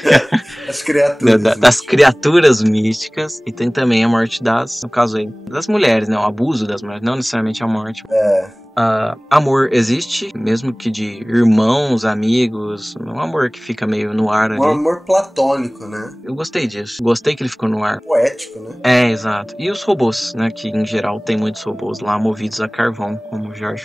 As criaturas. Da- da- das criaturas místicas e tem também a morte das, no caso aí, das mulheres, né? O abuso das mulheres, não necessariamente a morte. É. Ah, amor existe, mesmo que de irmãos, amigos, um amor que fica meio no ar Um ali. amor platônico, né? Eu gostei disso, gostei que ele ficou no ar. Poético, né? É, exato. E os robôs, né? Que em geral tem muitos robôs lá movidos a carvão, como o Jorge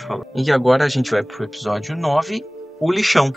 falou. E agora a gente vai pro episódio 9, o lixão.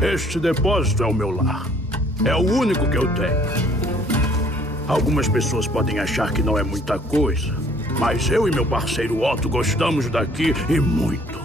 Este depósito é o meu lar. É o único que eu tenho. Algumas pessoas podem achar que não é muita coisa, mas eu e meu parceiro Otto gostamos daqui e muito.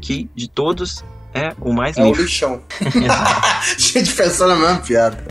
Que de todos é o mais É o lixo. lixão. Exato. Gente pensando na mesma piada.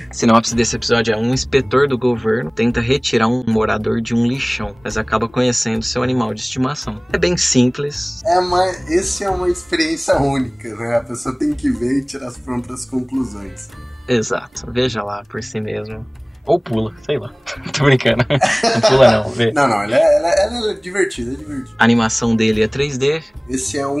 Sinopse desse episódio é um inspetor do governo tenta retirar um morador de um lixão, mas acaba conhecendo seu animal de estimação. É bem simples. É, mas esse é uma experiência única, né? A pessoa tem que ver e tirar as próprias conclusões. Exato. Veja lá por si mesmo. Ou pula, sei lá. Tô brincando. Não pula não, vê. Não, não, ela é, ela, é- ela é divertida, é divertida. A animação dele é 3D. Esse é um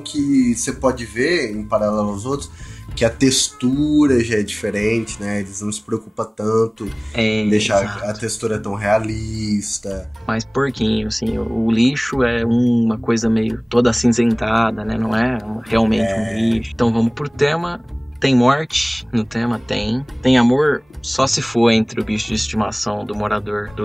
que você pode ver, em paralelo aos outros, que a textura já é diferente, né? Eles não se preocupam tanto É, em deixar exato. a textura tão realista. mais porquinho, assim. O, o lixo é uma coisa meio toda acinzentada, né? Não é realmente um lixo. Então vamos pro tema. Tem morte no tema? Tem. Tem amor? Só se for entre o bicho de estimação do morador do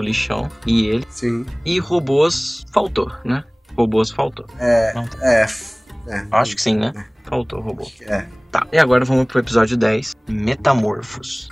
lixão e ele. Sim. E robôs faltou, né? Robôs faltou. É, é, é. Acho que sim, né? Faltou robô. É. Tá, e agora vamos pro episódio 10, Metamorfos.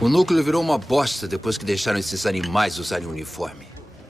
O núcleo virou uma bosta depois que deixaram esses animais usarem o uniforme.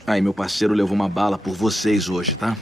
Aí, meu parceiro levou uma bala por vocês hoje, tá?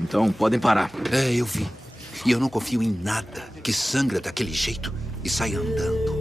Então, podem parar. É, eu vi. E eu não confio em nada que sangra daquele jeito e sai andando.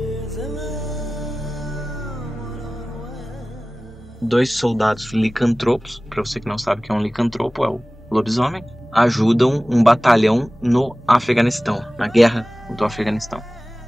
dois soldados licantropos, pra você que não sabe o que é um licantropo, é o lobisomem, ajudam um batalhão no Afeganistão, na guerra do Afeganistão.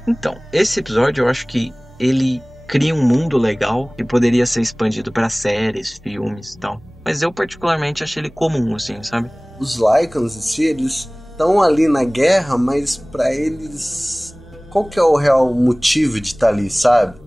Então, esse episódio eu acho que ele cria um mundo legal que poderia ser expandido para séries, filmes e tal. Mas eu particularmente achei ele comum, assim, sabe? Os Lycans em si, eles estão ali na guerra, mas pra eles. Qual que é o real motivo de estar ali, sabe?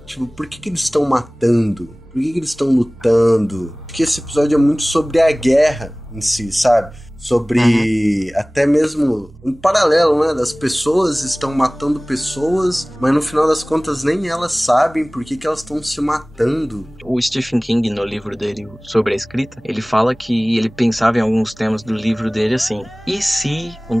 Tipo, por que, que eles estão matando? Por que, que eles estão lutando? Porque esse episódio é muito sobre a guerra em si, sabe? Sobre até mesmo um paralelo, né? Das pessoas estão matando pessoas, mas no final das contas nem elas sabem por que, que elas estão se matando. O Stephen King, no livro dele sobre a escrita, ele fala que ele pensava em alguns temas do livro dele assim: e se um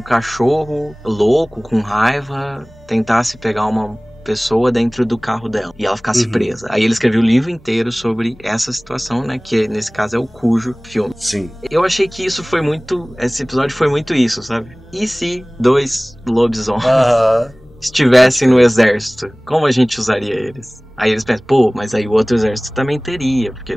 cachorro louco, com raiva, tentasse pegar uma pessoa dentro do carro dela e ela ficasse Uhum. presa? Aí ele escreveu o livro inteiro sobre essa situação, né? Que nesse caso é o Cujo filme. Sim. Eu achei que isso foi muito. Esse episódio foi muito isso, sabe? E se dois lobisomens Aham. estivessem no exército, como a gente usaria eles? Aí eles pensam, pô, mas aí o outro exército também teria, porque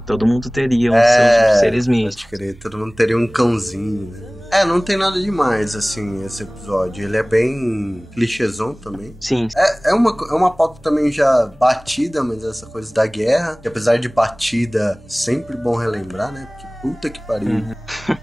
todo mundo teria os seus seres místicos. Pode crer, todo mundo teria um cãozinho, né? É, não tem nada demais, assim, esse episódio. Ele é bem clichêzão também. Sim. É, é, uma, é uma pauta também já batida, mas essa coisa da guerra, que apesar de batida, sempre bom relembrar, né? Porque, Puta que pariu. Uhum.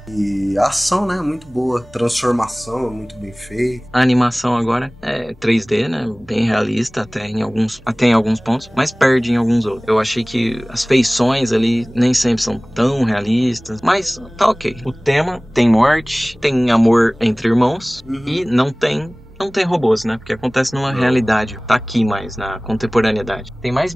E a ação, né? Muito boa. Transformação é muito bem feita. A animação agora é 3D, né? Bem realista até em alguns, até em alguns pontos, mas perde em alguns outros. Eu achei que as feições ali nem sempre são tão realistas, mas tá ok. O tema tem morte, tem amor entre irmãos e não tem não tem robôs, né? Porque acontece numa realidade, tá aqui mais na contemporaneidade. Tem mais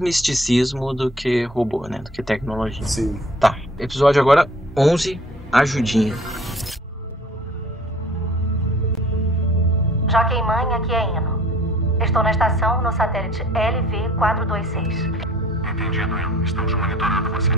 misticismo do que robô, né? Do que tecnologia. Sim. Tá. Episódio agora 11, ajudinha. Jockey Mãe, aqui é Eno. Estou na estação no satélite LV-426. Entendido, Eno. Estamos monitorando você.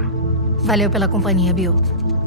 Valeu pela companhia, Bill.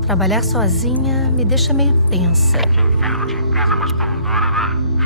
Trabalhar sozinha me deixa meio tensa.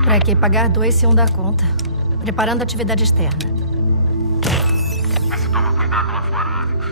Pra que pagar dois se um dá conta? Preparando atividade externa. Vê se toma cuidado lá fora, Alex.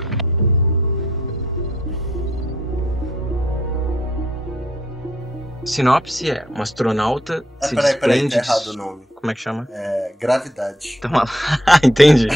Sinopse é um astronauta Ah, se peraí, peraí, tá errado o nome. Como é que chama? É. Gravidade. Então, ah, entendi.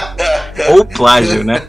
Ou plágio, né?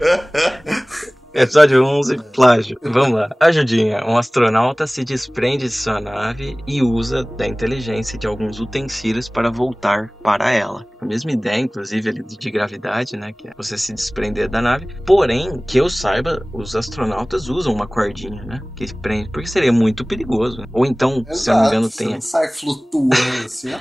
Episódio 11, plágio. Vamos lá. Ajudinha. Um astronauta se desprende de sua nave e usa da inteligência de alguns utensílios para voltar para ela. A mesma ideia, inclusive, de gravidade, né? Que é você se desprender da nave. Porém, que eu saiba, os astronautas usam uma cordinha, né? Que prende. Porque seria muito perigoso. Ou então, se eu não me engano, Exato, tem. Não sai flutuando assim à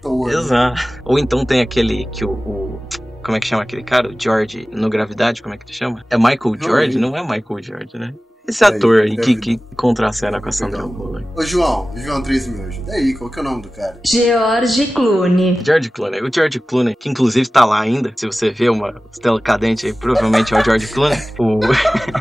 toa. né? Exato. Ou então tem aquele que o, o- Como é que chama aquele cara? O George no Gravidade, como é que ele chama? É Michael George? Não é Michael George, né? Esse ator aí que, que contracena com a Sandra Bullock. Ô, João, João 3 mil. ajuda aí, qual que é o nome do cara? George Clooney. George Clooney. O George Clooney, que inclusive tá lá ainda. Se você vê uma estela cadente aí, provavelmente é o George Clooney. O...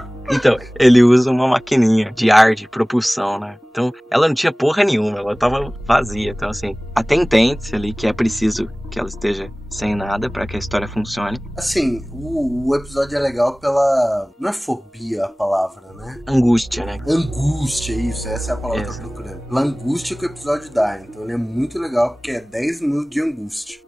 então, ele usa uma maquininha de ar, de propulsão, né? Então, ela não tinha porra nenhuma, ela tava vazia. Então, assim, até entende ali que é preciso que ela esteja sem nada para que a história funcione. Assim, o, o episódio é legal pela. Não é fobia a palavra, né? Angústia, né? Angústia, isso, essa é a palavra que eu tô procurando. Pela angústia que o episódio dá. Então ele é muito legal porque é 10 minutos de angústia.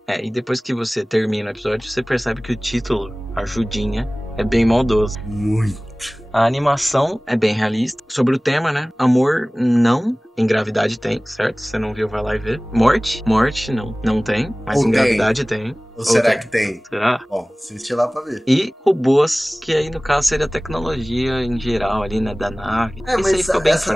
É, e depois que você termina o episódio, você percebe que o título, Ajudinha, é bem maldoso. Muito. A animação é bem realista. Sobre o tema, né? Amor, não. Em gravidade tem, certo? Se você não viu, vai lá e vê. Morte? Morte, não. Não tem. Mas Ou em tem. gravidade tem. Ou, será que tem? Será? Bom, assiste lá pra ver. E robôs, que aí no caso seria a tecnologia em geral ali, né? Da nave. É, aí mas essa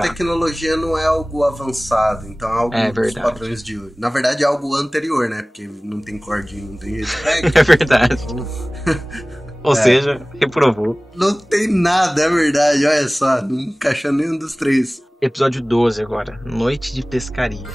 tecnologia não é algo avançado, então é algo É dos padrões de hoje. Na verdade é algo anterior, né? Porque não tem cordinha, não tem jeito. É verdade. Ou É. seja, reprovou. Não tem nada, é verdade, olha só. Não encaixou nenhum dos três. Episódio 12 agora. Noite de pescaria.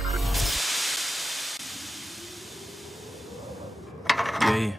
E aí?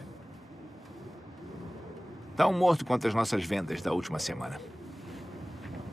Tão morto quanto as nossas vendas da última semana.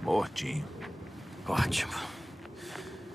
Mortinho. Ótimo.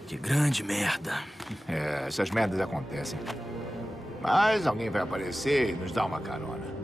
Que grande merda. É, essas merdas acontecem. Mas alguém vai aparecer e nos dar uma carona.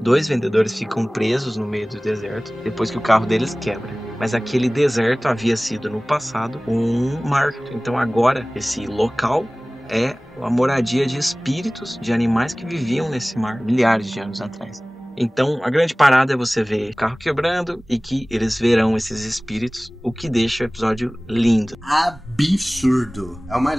Dois vendedores ficam presos no meio do deserto depois que o carro deles quebra. Mas aquele deserto havia sido no passado um mar. Então agora esse local é a moradia de espíritos de animais que viviam nesse mar milhares de anos atrás. Então a grande parada é você ver o carro quebrando e que eles verão esses espíritos, o que deixa o episódio lindo. Absurdo. É o mais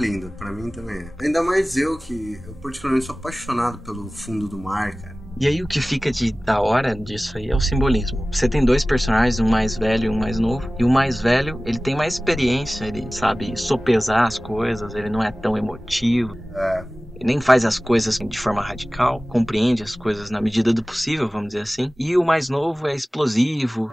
lindo, pra mim também é. Ainda mais eu que eu particularmente sou apaixonado pelo fundo do mar, cara. E aí o que fica de da hora disso aí é o simbolismo. Você tem dois personagens, um mais velho e um mais novo. E o mais velho, ele tem mais experiência, ele sabe sopesar as coisas, ele não é tão emotivo. É. Nem faz as coisas de forma radical, compreende as coisas na medida do possível, vamos dizer assim. E o mais novo é explosivo,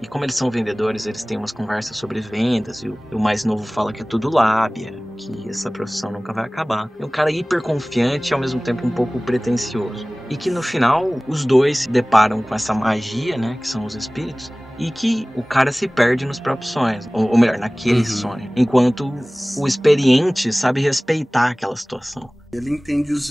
e como eles são vendedores, eles têm umas conversas sobre vendas, e o, e o mais novo fala que é tudo lábia, que essa profissão nunca vai acabar. É um cara hiper confiante e ao mesmo tempo um pouco pretencioso. E que no final os dois se deparam com essa magia, né, que são os espíritos, e que o cara se perde nos próprios sonhos, ou, ou melhor, naquele Uhum. sonho, enquanto o experiente sabe respeitar aquela situação. Ele entende os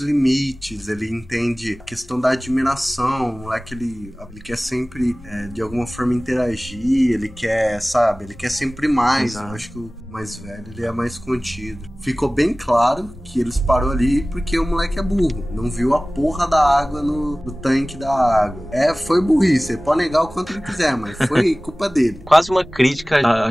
limites, ele entende a questão da admiração. O moleque, ele, ele quer sempre, é, de alguma forma, interagir, ele quer, sabe? Ele quer sempre mais. Exato. Eu acho que o mais velho, ele é mais contido. Ficou bem claro que eles parou ali porque o moleque é burro. Não viu a porra da água no, no tanque da água. É, foi burrice. Ele pode negar o quanto ele quiser, mas foi culpa dele. Quase uma crítica à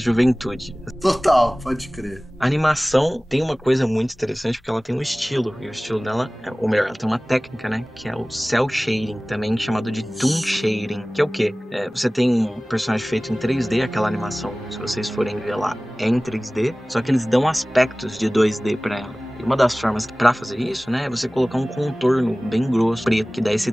juventude. Total, pode crer. A animação tem uma coisa muito interessante porque ela tem um estilo, e o estilo dela, é- ou melhor, ela tem uma técnica, né? Que é o cel shading, também chamado de toon shading, que é o quê? É, você tem um personagem feito em 3D, aquela animação, se vocês forem ver lá, é em 3D, só que eles dão aspectos de 2D pra ela. E uma das formas pra fazer isso, né, é você colocar um contorno bem grosso, preto, que dá esse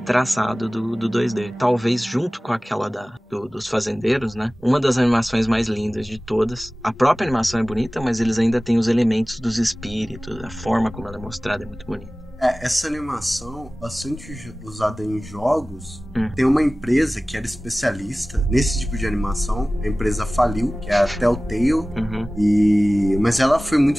traçado do, do 2D. Talvez junto com aquela da, do- dos fazendeiros, né, uma das animações mais lindas de todas. A própria animação é bonita, mas eles ainda têm os elementos dos espíritos, a forma como ela é mostrada é muito bonita. É, essa animação, bastante usada em jogos, Hum. tem uma empresa que era especialista nesse tipo de animação. A empresa faliu, que é a Telltale. Uhum. E... Mas ela foi muito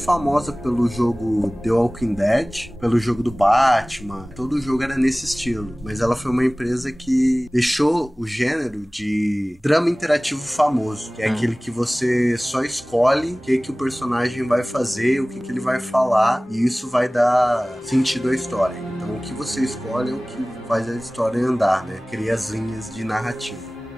famosa pelo jogo The Walking Dead, pelo jogo do Batman. Todo o jogo era nesse estilo. Mas ela foi uma empresa que deixou o gênero de drama interativo famoso, que é Hum. aquele que você só escolhe o que, que o personagem vai fazer, o que, que ele vai falar, e isso vai dar sentido à história. Então o que você escolhe é o que faz a história andar, né? Cria as linhas de narrativa.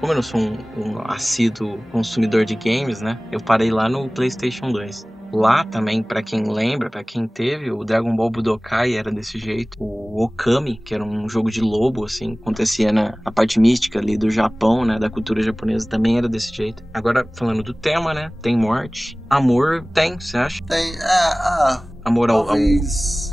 Como eu não sou um, um assíduo consumidor de games, né, eu parei lá no PlayStation 2. Lá também, pra quem lembra, pra quem teve, o Dragon Ball Budokai era desse jeito. O Okami, que era um jogo de lobo, assim, acontecia na, na parte mística ali do Japão, né, da cultura japonesa, também era desse jeito. Agora, falando do tema, né, tem morte. Amor, tem, você acha? Tem, ah, ah, Amor ao, ao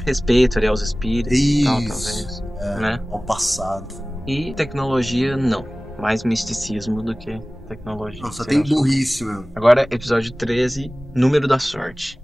respeito ali aos espíritos e tal, Isso, talvez. é, Né? ao passado. E tecnologia, não. Mais misticismo do que tecnologia. Nossa, tem burrice mesmo. Agora, episódio 13, Número da Sorte.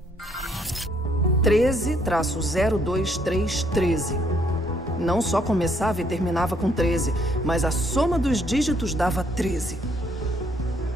13-02313. Não só começava e terminava com 13, mas a soma dos dígitos dava 13.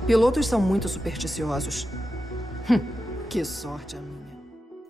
Pilotos são muito supersticiosos. Hum, que sorte a minha.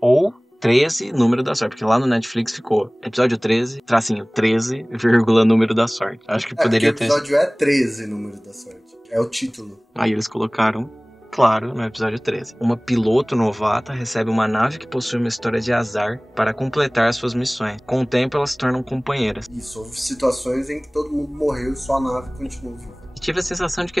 Ou 13, Número da Sorte. Porque lá no Netflix ficou episódio 13, tracinho 13, vírgula Número da Sorte. Acho que É, poderia ter. o episódio é 13, número da sorte. É o título. Aí eles colocaram, claro, no episódio 13. Uma piloto novata recebe uma nave que possui uma história de azar para completar suas missões. Com o tempo, elas se tornam companheiras. Isso, houve situações em que todo mundo morreu e só a nave continuou viva. E tive a sensação de que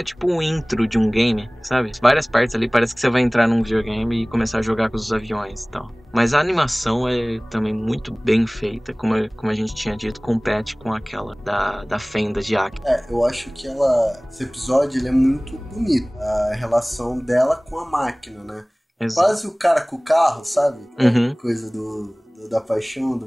é tipo um intro de um game, sabe? Várias partes ali, parece que você vai entrar num videogame e começar a jogar com os aviões e tal. Mas a animação é também muito bem feita, como, como a gente tinha dito, compete com aquela da, da fenda de Aki. É, eu acho que ela. Esse episódio ele é muito bonito. A relação dela com a máquina, né? Exato. Quase o cara com o carro, sabe? Uhum. Coisa do, do- da paixão do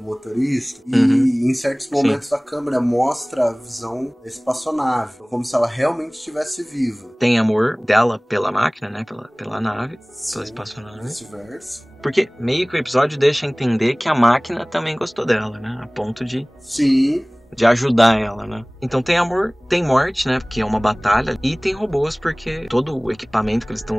motorista. E Uhum. em certos momentos a câmera mostra a visão da espaçonave, como se ela realmente estivesse viva. Tem amor dela pela máquina, né? Pela, pela nave, pela espaçonave. Vice-versa. Porque meio que o episódio deixa entender que a máquina também gostou dela, né? A ponto de Sim. De ajudar ela, né? Então tem amor, tem morte, né? Porque é uma batalha. E tem robôs, porque todo o equipamento que eles estão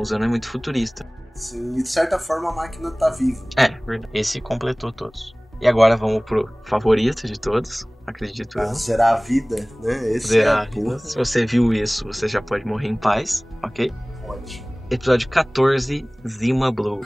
usando é muito futurista. Sim, e de certa forma a máquina tá viva. É, verdade. Esse completou todos. E agora vamos pro favorito de todos, acredito eu. Zerar a vida, né? Esse Zerar é a vida. Se você viu isso, você já pode morrer em paz, ok? Pode. Episódio 14, Zima Blue.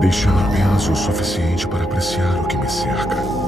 Deixando apenas o suficiente para apreciar o que me cerca.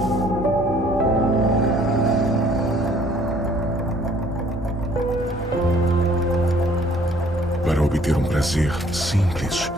Prazer simples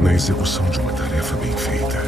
na execução de uma tarefa bem feita.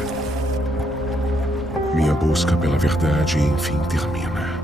Minha busca pela verdade enfim termina.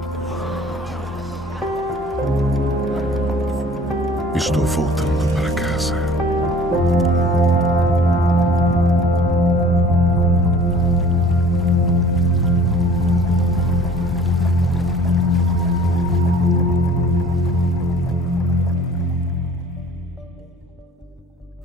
Estou voltando para casa.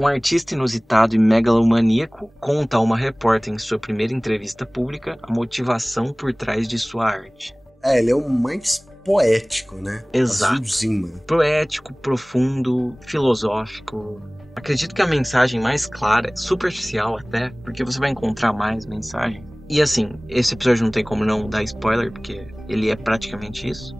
Um artista inusitado e megalomaníaco conta a uma repórter em sua primeira entrevista pública a motivação por trás de sua arte. É, ele é o mais poético, né? Exato. Azulzima. Poético, profundo, filosófico. Acredito que a mensagem mais clara, superficial até, porque você vai encontrar mais mensagens, E assim, esse episódio não tem como não dar spoiler, porque ele é praticamente isso.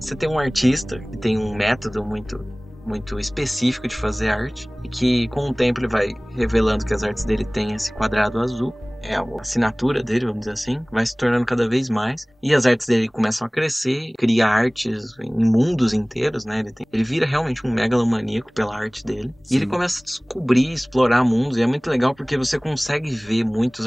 Você tem um artista que tem um método muito muito específico de fazer arte e que com o tempo ele vai revelando que as artes dele têm esse quadrado azul é a assinatura dele, vamos dizer assim, vai se tornando cada vez mais. E as artes dele começam a crescer, cria artes em mundos inteiros, né? Ele, tem, ele vira realmente um megalomaníaco pela arte dele. Sim. E ele começa a descobrir, explorar mundos. E é muito legal porque você consegue ver muitos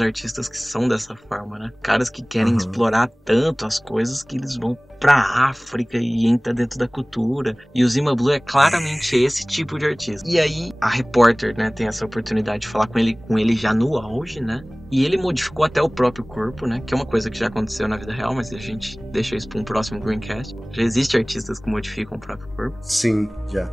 artistas que são dessa forma, né? Caras que querem uhum. explorar tanto as coisas que eles vão pra África e entra dentro da cultura. E o Zima Blue é claramente esse tipo de artista. E aí a repórter, né, tem essa oportunidade de falar com ele, com ele já no auge, né? E ele modificou até o próprio corpo, né? Que é uma coisa que já aconteceu na vida real, mas a gente deixa isso para um próximo Greencast. Já existe artistas que modificam o próprio corpo. Sim, já.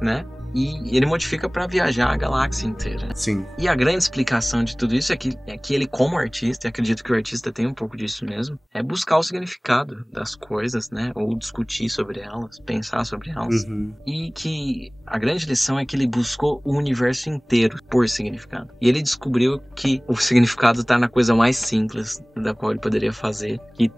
Né? E ele modifica para viajar a galáxia inteira. Sim. E a grande explicação de tudo isso é que, é que ele, como artista, e acredito que o artista tem um pouco disso mesmo, é buscar o significado das coisas, né? Ou discutir sobre elas, pensar sobre elas. Uhum. E que a grande lição é que ele buscou o universo inteiro por significado. E ele descobriu que o significado está na coisa mais simples da qual ele poderia fazer, que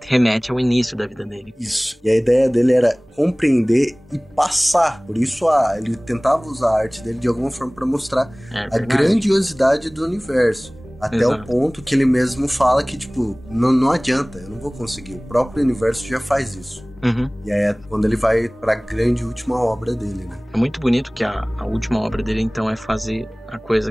remete ao início da vida dele. Isso. E a ideia dele era compreender e passar. Por isso a, ele tentava usar a arte dele de alguma forma para mostrar é a grandiosidade do universo. Até Exato. o ponto que ele mesmo fala que, tipo, não, não adianta, eu não vou conseguir. O próprio universo já faz isso. Uhum. E aí é quando ele vai pra grande última obra dele, né? É muito bonito que a, a última obra dele, então, é fazer a coisa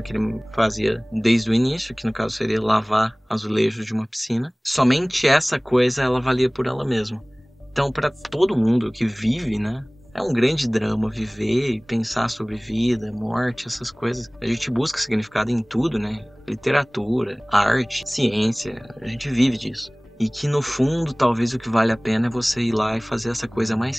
que ele fazia desde o início, que no caso seria lavar azulejos de uma piscina. Somente essa coisa ela valia por ela mesma. Então, para todo mundo que vive, né? É um grande drama viver e pensar sobre vida, morte, essas coisas. A gente busca significado em tudo, né? Literatura, arte, ciência. A gente vive disso. E que no fundo, talvez o que vale a pena é você ir lá e fazer essa coisa mais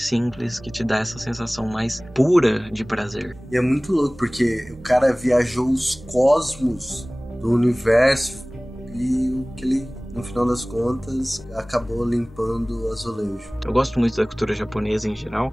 simples, que te dá essa sensação mais pura de prazer. E é muito louco, porque o cara viajou os cosmos do universo e o que ele no final das contas, acabou limpando o azulejo. Eu gosto muito da cultura japonesa em geral.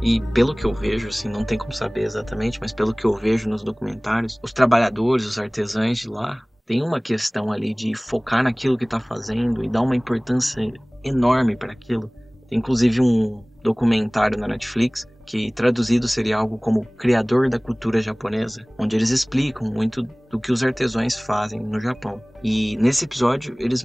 E pelo que eu vejo, assim, não tem como saber exatamente, mas pelo que eu vejo nos documentários, os trabalhadores, os artesãos de lá, tem uma questão ali de focar naquilo que está fazendo e dar uma importância enorme para aquilo. Tem inclusive um documentário na Netflix que traduzido seria algo como Criador da Cultura Japonesa, onde eles explicam muito do que os artesãos fazem no Japão. E nesse episódio eles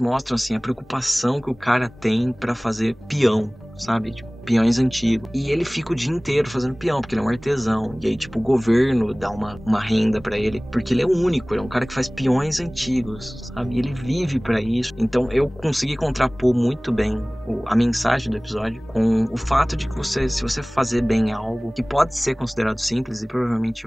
mostram assim a preocupação que o cara tem para fazer peão, sabe? Tipo, peões antigos. E ele fica o dia inteiro fazendo peão, porque ele é um artesão. E aí, tipo, o governo dá uma, uma renda para ele, porque ele é único, ele é um cara que faz peões antigos, sabe? E ele vive para isso. Então eu consegui contrapor muito bem o, a mensagem do episódio com o fato de que você, se você fazer bem algo que pode ser considerado simples e provavelmente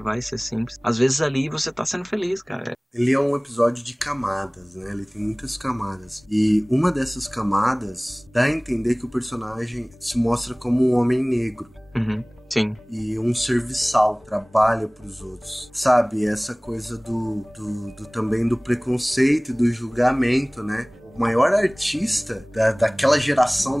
vai ser simples, às vezes ali você tá sendo feliz, cara. Ele é um episódio de camadas, né? Ele tem muitas camadas. E uma dessas camadas dá a entender que o personagem se mostra como um homem negro. Uhum. Sim. E um serviçal, trabalha para os outros. Sabe, essa coisa do, do, do, também do preconceito e do julgamento, né? O maior artista da, daquela geração,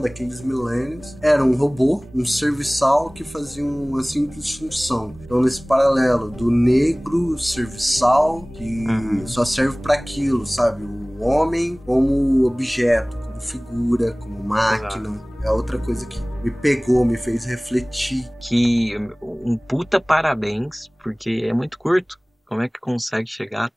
daqueles milênios, era um robô, um serviçal que fazia uma simples função. Então, nesse paralelo do negro serviçal que Uhum. só serve para aquilo, sabe? O homem como objeto, como figura, como máquina. É outra coisa que me pegou, me fez refletir. Que um puta parabéns, porque é muito curto. Como é que consegue chegar a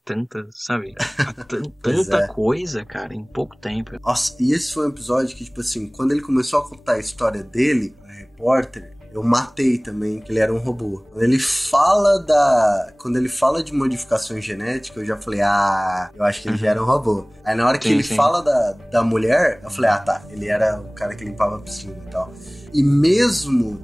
tanta, sabe? A tanta é. coisa, cara, em pouco tempo. Nossa, e esse foi um episódio que, tipo assim, quando ele começou a contar a história dele, a repórter, eu matei também que ele era um robô. Quando ele fala da. Quando ele fala de modificações genéticas, eu já falei, ah, eu acho que ele já era um robô. Aí na hora que Sim, ele sim. fala da, da mulher, eu falei, ah tá, ele era o cara que limpava a piscina e tal. E mesmo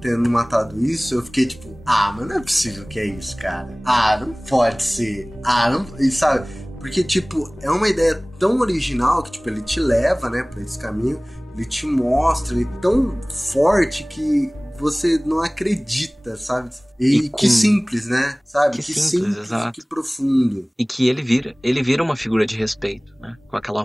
tendo matado isso, eu fiquei tipo, ah, mas não é possível que é isso, cara. Ah, não pode ser. Ah, não. E sabe? Porque, tipo, é uma ideia tão original que, tipo, ele te leva, né, pra esse caminho, ele te mostra, ele é tão forte que você não acredita, sabe? E, E com- que simples, né? Sabe? Que simples, exato. que profundo. E que ele vira, ele vira uma figura de respeito, né? Com aquela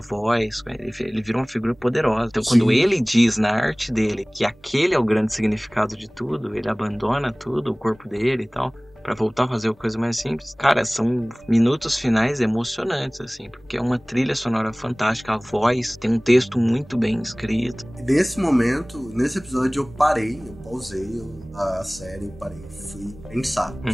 voz, com- ele, vira uma figura poderosa. Então, quando Sim. ele diz na arte dele que aquele é o grande significado de tudo, ele abandona tudo, o corpo dele e tal, pra voltar a fazer coisa mais simples. Cara, são minutos finais emocionantes, assim, porque é uma trilha sonora fantástica, a voz tem um texto muito bem escrito. Nesse momento, nesse episódio, eu parei, eu pausei a série, eu parei, fui pensar, Uhum.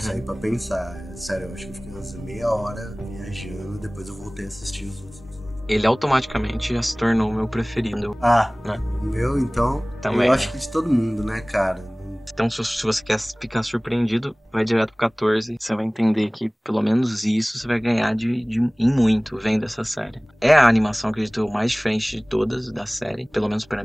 saí pra pensar. Sério, eu acho que eu fiquei umas meia hora viajando, depois eu voltei a assistir os últimos. Ele automaticamente já se tornou o meu preferido. Ah, né? meu, então, Também, eu acho que de todo mundo, né, cara? Então, se se você quer ficar surpreendido, vai direto pro 14. Você vai entender que pelo menos isso você vai ganhar de, de- em muito vendo essa série. É a animação, acredito eu, mais diferente de todas da série, pelo menos pra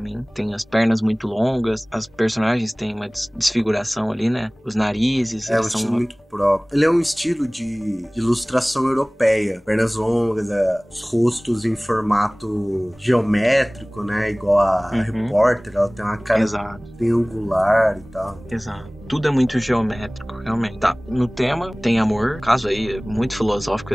mim. Tem as pernas muito longas, as personagens têm uma des- desfiguração ali, né? Os narizes, É um estilo muito próprio. Ele é um estilo de, de ilustração europeia. Pernas longas, é, os rostos em formato geométrico, né? Igual a Uhum. repórter, ela tem uma cara Exato. triangular e tal. Exato. Tudo é muito geométrico, realmente. Tá, no tema tem amor. Caso aí, é muito filosófico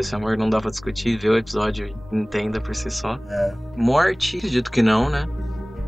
esse amor, não dá pra discutir. Vê o episódio e entenda por si só. É. Morte, acredito que não, né?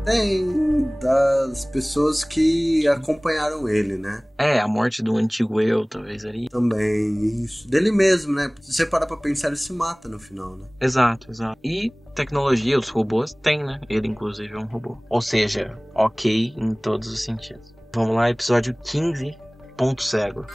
Tem das pessoas que acompanharam ele, né? É, a morte do antigo eu, talvez ali. Também, isso. Dele mesmo, né? Se você parar pra pensar, ele se mata no final, né? Exato, exato. E tecnologia, os robôs tem, né? Ele, inclusive, é um robô. Ou seja, ok em todos os sentidos. Vamos lá, episódio 15, ponto cego.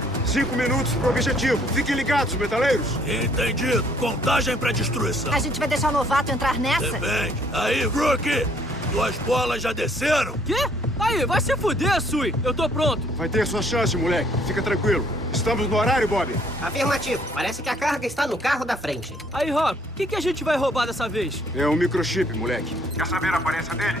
Cinco minutos pro objetivo. Fiquem ligados, metaleiros. Entendido. Contagem pra destruição. A gente vai deixar o novato entrar nessa? Depende. Aí, Rookie, tuas bolas já desceram? Quê? Aí, vai se fuder, Sui. Eu tô pronto. Vai ter sua chance, moleque. Fica tranquilo. Estamos no horário, Bob. Afirmativo. Parece que a carga está no carro da frente. Aí, Rock, o que, que a gente vai roubar dessa vez? É um microchip, moleque. Quer saber a aparência dele?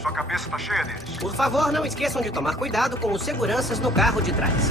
Sua cabeça tá cheia deles. Por favor, não esqueçam de tomar cuidado com os seguranças no carro de trás.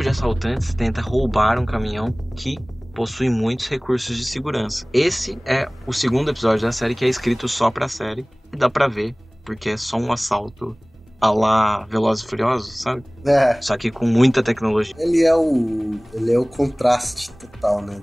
Grupo de assaltantes tenta roubar um caminhão que possui muitos recursos de segurança. Esse é o segundo episódio da série que é escrito só pra série. E dá pra ver, porque é só um assalto a lá Velozes e Furiosos, sabe? É. Só que com muita tecnologia. Ele é o. Ele é o contraste total, né?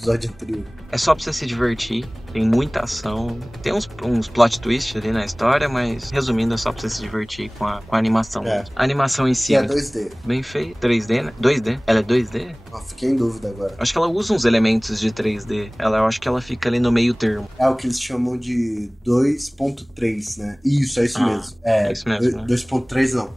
Episódio anterior. É só pra você se divertir, tem muita ação, tem uns, uns plot twists ali na história, mas resumindo, é só pra você se divertir com a, com a animação. É. A animação em si E é 2D. bem feita. 3D, né? 2D? Ela é 2D? Ah, fiquei em dúvida agora. Acho que ela usa uns elementos de 3D. Ela, eu acho que ela fica ali no meio termo. É o que eles chamam de 2.3, né? Isso, é isso Ah, mesmo. É, é isso mesmo, né? 2.3 não,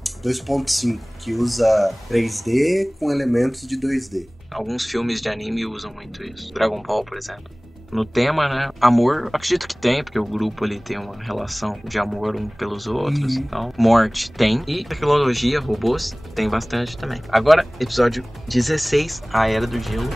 2.5, que usa 3D com elementos de 2D. Alguns filmes de anime usam muito isso. Dragon Ball, por exemplo. No tema, né? Amor, acredito que tem, porque o grupo ali tem uma relação de amor um pelos outros Uhum. e tal. Morte tem. E tecnologia, robôs, tem bastante também. Agora, episódio 16, A Era do Gelo.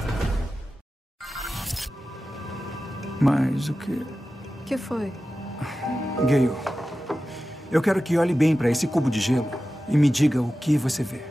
Mas o que. que foi? Gale, eu quero que olhe bem para esse cubo de gelo e me diga o que você vê.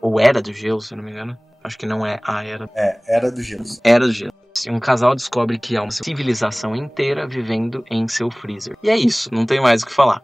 Ou Era do Gelo, se eu não me engano. Acho que não é A Era. É, Era do Gelo. Era do Gelo. Um casal descobre que há uma civilização inteira vivendo em seu freezer. E é isso, não tem mais o que falar.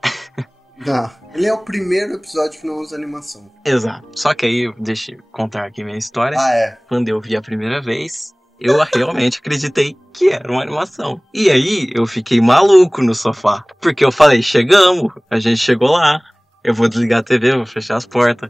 Não, ele é o primeiro episódio que não usa animação. Exato. Só que aí, deixa eu contar aqui minha história. Ah, é. Quando eu vi a primeira vez, eu realmente acreditei que era uma animação. E aí, eu fiquei maluco no sofá. Porque eu falei, chegamos, a gente chegou lá. Eu vou desligar a TV, vou fechar as portas.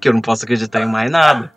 Porque eu não posso acreditar em mais nada.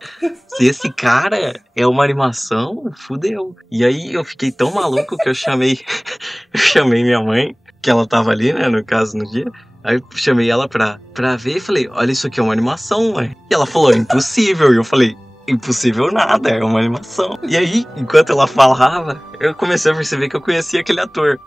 Se esse cara é uma animação, fudeu. E aí eu fiquei tão maluco que eu chamei. eu chamei minha mãe, que ela tava ali, né, no caso, no dia. Aí eu chamei ela pra, pra ver e falei, olha, isso aqui é uma animação, mãe. E ela falou, impossível. E eu falei, impossível nada, é uma animação. E aí, enquanto ela falava, eu comecei a perceber que eu conhecia aquele ator.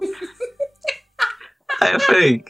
aí eu falei.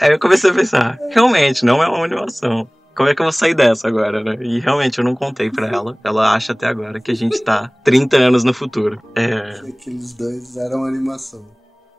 Aí eu comecei a pensar, realmente, não é uma animação. Como é que eu vou sair dessa agora, né? E realmente eu não contei pra ela. Ela acha até agora que a gente tá 30 anos no futuro. É. Aqueles dois eram animação.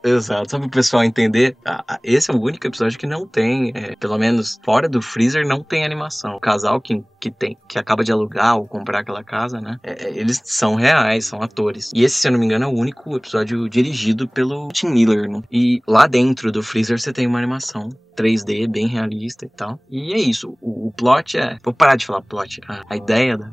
Exato, só para o pessoal entender, esse é o único episódio que não tem, é, pelo menos fora do freezer, não tem animação. O casal que, que tem, que acaba de alugar ou comprar aquela casa, né? É, é, eles são reais, são atores. E esse, se eu não me engano, é o único episódio dirigido pelo Tim Miller. Né? E lá dentro do freezer você tem uma animação 3D bem realista e tal. E é isso. O, o plot é. Vou parar de falar plot. A, a ideia da,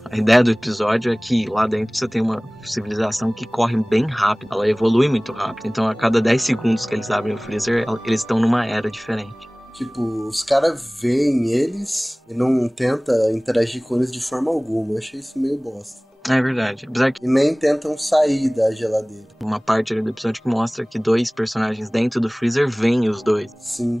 a ideia do episódio é que lá dentro você tem uma civilização que corre bem rápido, ela evolui muito rápido. Então a cada 10 segundos que eles abrem o freezer, eles estão numa era diferente. Tipo, os caras veem eles e não tenta interagir com eles de forma alguma. Eu achei isso meio bosta. É verdade. Apesar que... E nem tentam sair da geladeira. Uma parte ali do episódio que mostra que dois personagens dentro do freezer veem os dois. Sim.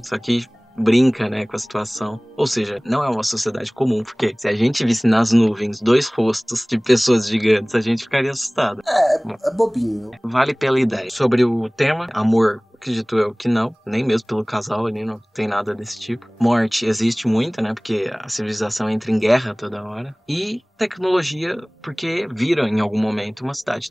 Só que brinca, né, com a situação. Ou seja, não é uma sociedade comum, porque se a gente visse nas nuvens dois rostos de pessoas gigantes, a gente ficaria assustado. É, é bobinho. Vale pela ideia. Sobre o tema, amor acredito eu que não, nem mesmo pelo casal ali, não tem nada desse tipo. Morte existe muita, né? Porque a civilização entra em guerra toda hora. E tecnologia, porque viram em algum momento uma cidade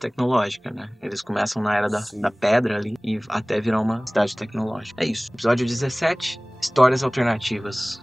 tecnológica, né? Eles começam na era da, da pedra ali e até virar uma cidade tecnológica. É isso. Episódio 17, Histórias alternativas.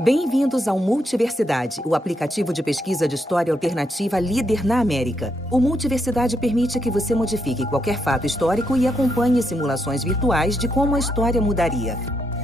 Bem-vindos ao Multiversidade, o aplicativo de pesquisa de história alternativa líder na América. O Multiversidade permite que você modifique qualquer fato histórico e acompanhe simulações virtuais de como a história mudaria.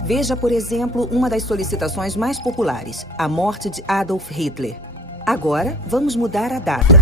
Veja, por exemplo, uma das solicitações mais populares, a morte de Adolf Hitler. Agora, vamos mudar a data.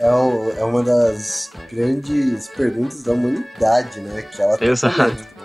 É, o, é uma das grandes perguntas da humanidade, né? Que ela tem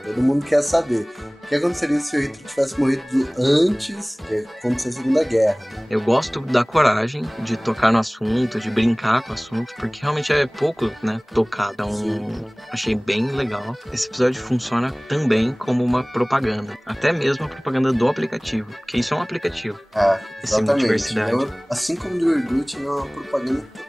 Todo mundo quer saber. O que aconteceria se o Hitler tivesse morrido antes de acontecer a Segunda Guerra? Eu gosto da coragem de tocar no assunto, de brincar com o assunto, porque realmente é pouco, né, tocado. Então, Sim. achei bem legal. Esse episódio funciona também como uma propaganda. Até mesmo a propaganda do aplicativo, porque isso é um aplicativo. Ah, exatamente. É assim como do Urgut, é uma propaganda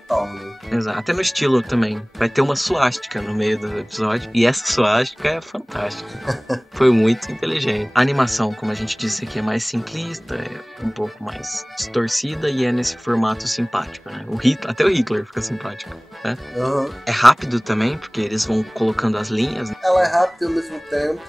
total, né? Exato. Até no estilo também. Vai ter uma suástica no meio do episódio, e essa suástica é fantástica. Foi muito inteligente. A animação, como a gente disse aqui, é mais simplista, é um pouco mais distorcida e é nesse formato simpático, né? O Hitler, até o Hitler fica simpático, né? Uhum. É rápido também, porque eles vão colocando as linhas. Ela é rápida e ao mesmo tempo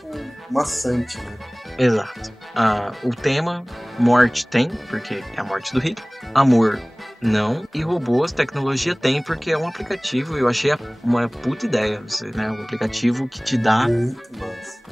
maçante, né? Exato. Ah, o tema, morte tem, porque é a morte do Hitler. Amor não. E robôs, tecnologia tem, porque é um aplicativo. Eu achei uma puta ideia. Você, né? Um aplicativo que te dá.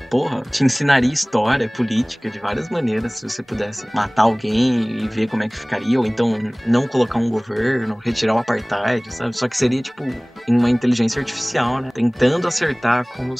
Porra, te ensinaria história, política, de várias maneiras. Se você pudesse matar alguém e ver como é que ficaria. Ou então não colocar um governo, retirar o apartheid, sabe? Só que seria, tipo, em uma inteligência artificial, né? Tentando acertar como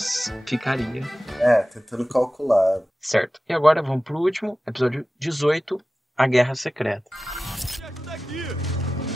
ficaria. É, tentando calcular. Certo. E agora vamos pro último, episódio 18, A Guerra Secreta. Me ajuda aqui!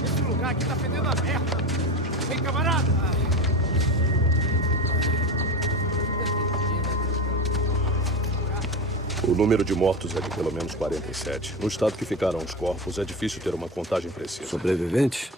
Esse lugar aqui tá fedendo a merda! Vem, camarada! O número de mortos é de pelo menos 47. No estado que ficaram os corpos, é difícil ter uma contagem precisa. Sobreviventes?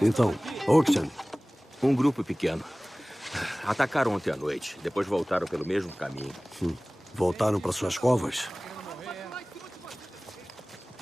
Então, Oxen. Um grupo pequeno. Atacaram ontem à noite. Depois voltaram pelo mesmo caminho. Hum. Voltaram para suas covas?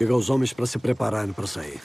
Diga aos homens para se prepararem para sair.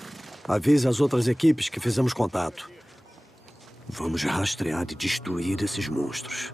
Avise as outras equipes que fizemos contato. Vamos rastrear e destruir esses monstros.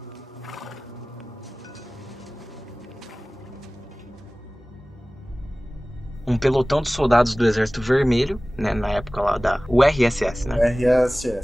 Um pelotão de soldados do Exército Vermelho, né, na época lá da URSS, né?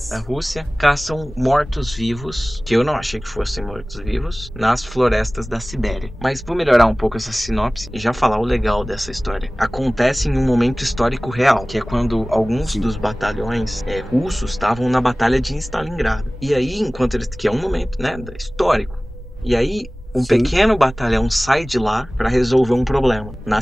Da Rússia, caçam mortos-vivos, que eu não achei que fossem mortos-vivos, nas florestas da Sibéria. Mas vou melhorar um pouco essa sinopse e já falar o legal dessa história. Acontece em um momento histórico real, que é quando alguns Sim. dos batalhões é, russos estavam na Batalha de Stalingrado. E aí, enquanto eles. que é um momento, né, histórico. E aí, um Sim. pequeno batalhão sai de lá para resolver um problema na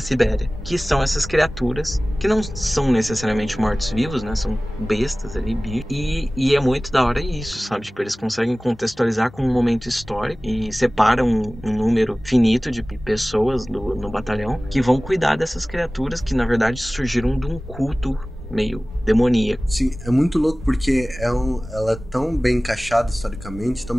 Sibéria, que são essas criaturas que não são necessariamente mortos-vivos, né? São bestas ali, e, e é muito da hora isso, sabe? Tipo, eles conseguem contextualizar com um momento histórico e separam um, um número finito de pessoas do, no batalhão que vão cuidar dessas criaturas que na verdade surgiram de um culto meio demoníaco. Sim, é muito louco porque é um, ela é tão bem encaixada historicamente, tão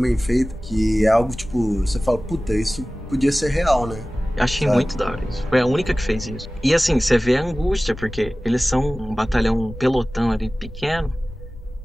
bem feita, que é algo tipo, você fala, puta, isso podia ser real, né? Eu achei Sabe? muito da hora isso. Foi a única que fez isso. E assim, você vê a angústia, porque eles são um batalhão, um pelotão ali pequeno.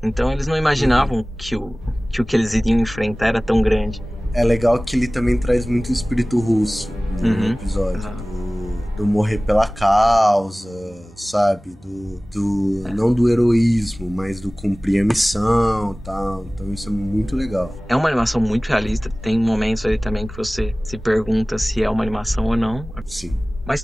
Então eles não imaginavam que o, que o que eles iriam enfrentar era tão grande. É legal que ele também traz muito o espírito russo no Uhum. episódio. Do, do morrer pela causa, sabe? Do, do. Não do heroísmo, mas do cumprir a missão tal. Então isso é muito legal. É uma animação muito realista. Tem momentos ali também que você se pergunta se é uma animação ou não. Sim. Mas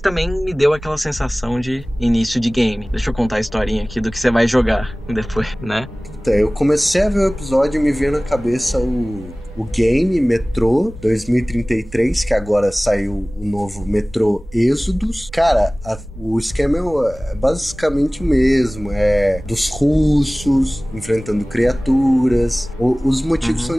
também me deu aquela sensação de início de game. Deixa eu contar a historinha aqui do que você vai jogar depois, né? Puta, eu comecei a ver o episódio e me veio na cabeça o, o game Metrô 2033, que agora saiu o novo Metrô Êxodos. Cara, a- o esquema é é basicamente o mesmo. É dos russos enfrentando criaturas. O- os motivos são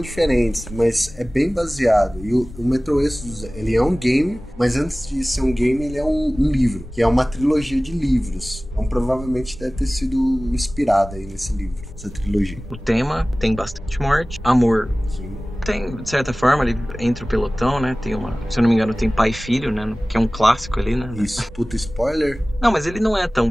diferentes, mas é bem baseado. E o, o Metrô Êxodos, ele é um game, mas antes de ser um game, ele é um, um livro, que é uma trilogia de livros. Então provavelmente deve ter sido inspirada aí nesse livro, essa trilogia. O tema tem bastante morte, amor. Sim. Tem, de certa forma, ali entre o pelotão, né? Tem uma. Se eu não me engano, tem pai e filho, né? Que é um clássico ali, né? Isso, puta spoiler. Não, mas ele não é tão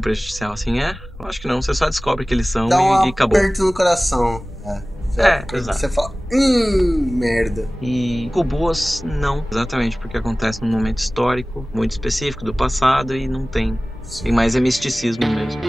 prejudicial assim, é? Eu acho que não. Você só descobre que eles são Dá um e, e acabou. aperto no coração. É, É, exato. Você fala, hum, merda. E Coboas, não. Exatamente, porque acontece num momento histórico muito específico do passado e não tem. Tem mais é misticismo mesmo.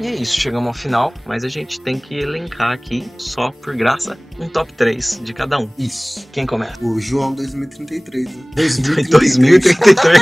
E é isso, chegamos ao final, mas a gente tem que elencar aqui, só por graça, um top 3 de cada um. Isso. Quem começa? O João 2033, né? 2033.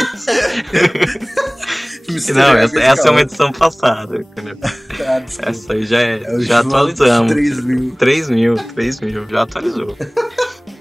Mistério Não, essa, essa é uma edição passada, entendeu? Ah. Essa aí já, é, É já João atualizamos. 3 mil. 3 mil, 3 mil, já atualizou.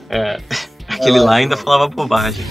É, aquele Ah, lá ainda falava bobagem.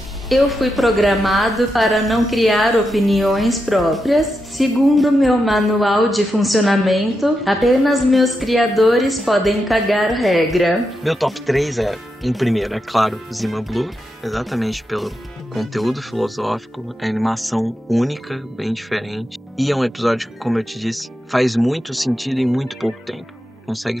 Eu fui programado para não criar opiniões próprias. Segundo meu manual de funcionamento, apenas meus criadores podem cagar regra. Meu top 3 é, em primeiro, é claro, Zima Blue, exatamente pelo conteúdo filosófico, a animação única, bem diferente. E é um episódio que, como eu te disse, faz muito sentido em muito pouco tempo. Consegue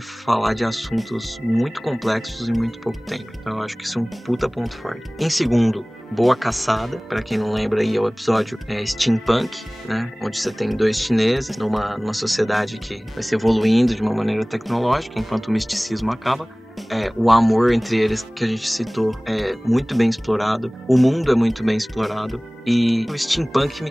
falar de assuntos muito complexos em muito pouco tempo. Então eu acho que isso é um puta ponto forte. Em segundo, Boa Caçada, Pra quem não lembra aí é o episódio é, Steampunk, né, onde você tem dois chineses numa, numa sociedade que vai se evoluindo de uma maneira tecnológica, enquanto o misticismo acaba. É, o amor entre eles que a gente citou é muito bem explorado, o mundo é muito bem explorado e o steampunk me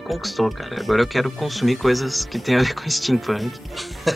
conquistou, cara. Agora eu quero consumir coisas que tem a ver com steampunk.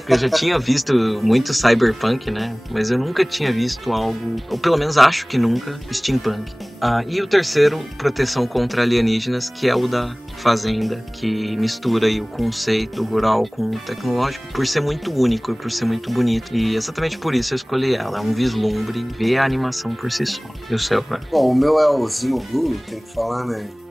Eu já tinha visto muito cyberpunk, né? Mas eu nunca tinha visto algo, ou pelo menos acho que nunca, steampunk. Ah, e o terceiro, proteção contra alienígenas, que é o da fazenda, que mistura aí o conceito rural com o tecnológico, por ser muito único e por ser muito bonito. E exatamente por isso eu escolhi ela. É um vislumbre, ver a animação por si só. E o seu, né? Bom, o meu é o Zimo Blue, tem que falar, né?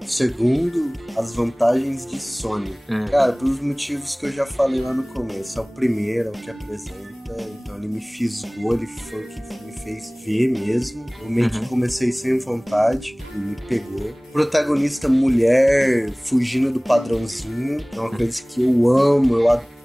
Segundo, as vantagens de Sony. Hum. Cara, pelos motivos que eu já falei lá no começo. É o primeiro, é o que apresenta. Então ele me fisgou, ele foi o que me fez ver mesmo. Eu meio que Uhum. comecei sem vontade e me pegou. Protagonista mulher, fugindo do padrãozinho. É uma coisa que eu amo, eu adoro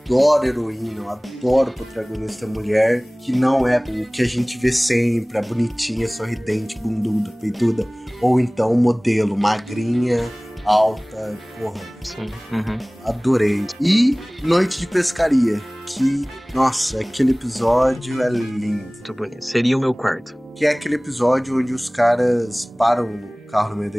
heroína, eu adoro protagonista mulher, que não é o que a gente vê sempre, a bonitinha, sorridente, bunduda, peituda, ou então modelo, magrinha, alta, porra, Sim. Uhum. adorei. E Noite de Pescaria, que, nossa, aquele episódio é lindo. Muito bonito. Seria o meu quarto. Que é aquele episódio onde os caras param o carro no meio da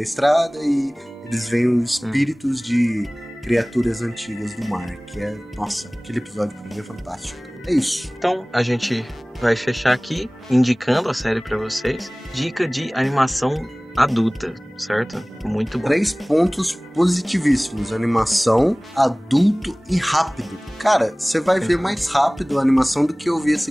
estrada e eles veem os espíritos de criaturas antigas do mar. Que é, nossa, aquele episódio pra mim é fantástico. É isso. Então a gente vai fechar aqui indicando a série pra vocês. Dica de animação adulta, certo? Muito bom. Três pontos positivíssimos: animação, adulto e rápido. Cara, você vai ver mais rápido a animação do que eu vi esse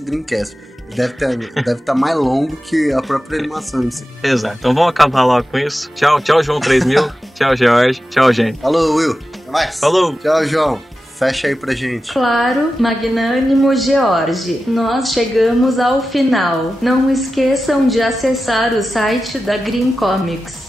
Greencast. Deve estar deve tá mais longo que a própria animação em si. Exato. Então vamos acabar logo com isso. Tchau, tchau, João 3000. tchau, George. Tchau, gente. Falou, Will. Mais. Falou. Tchau, João. Fecha aí pra gente. Claro, magnânimo George, nós chegamos ao final. Não esqueçam de acessar o site da Green Comics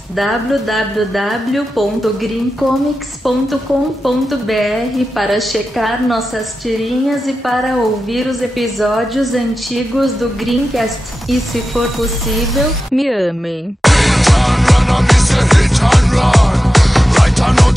www.greencomics.com.br para checar nossas tirinhas e para ouvir os episódios antigos do Greencast. E se for possível, me amem.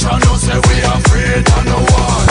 Reach and know say we afraid of no one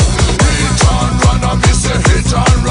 and run and miss a hit and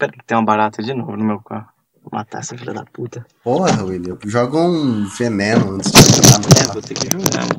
Pera que tem uma barata de novo no meu carro. Vou matar essa filha da puta. Porra, William, joga um veneno antes de jogar. É, vou ter que jogar, mano.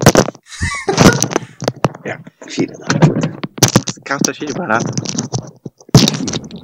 É, filha da puta. Esse carro tá cheio de barata.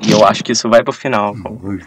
E eu acho que isso vai pro final. pô.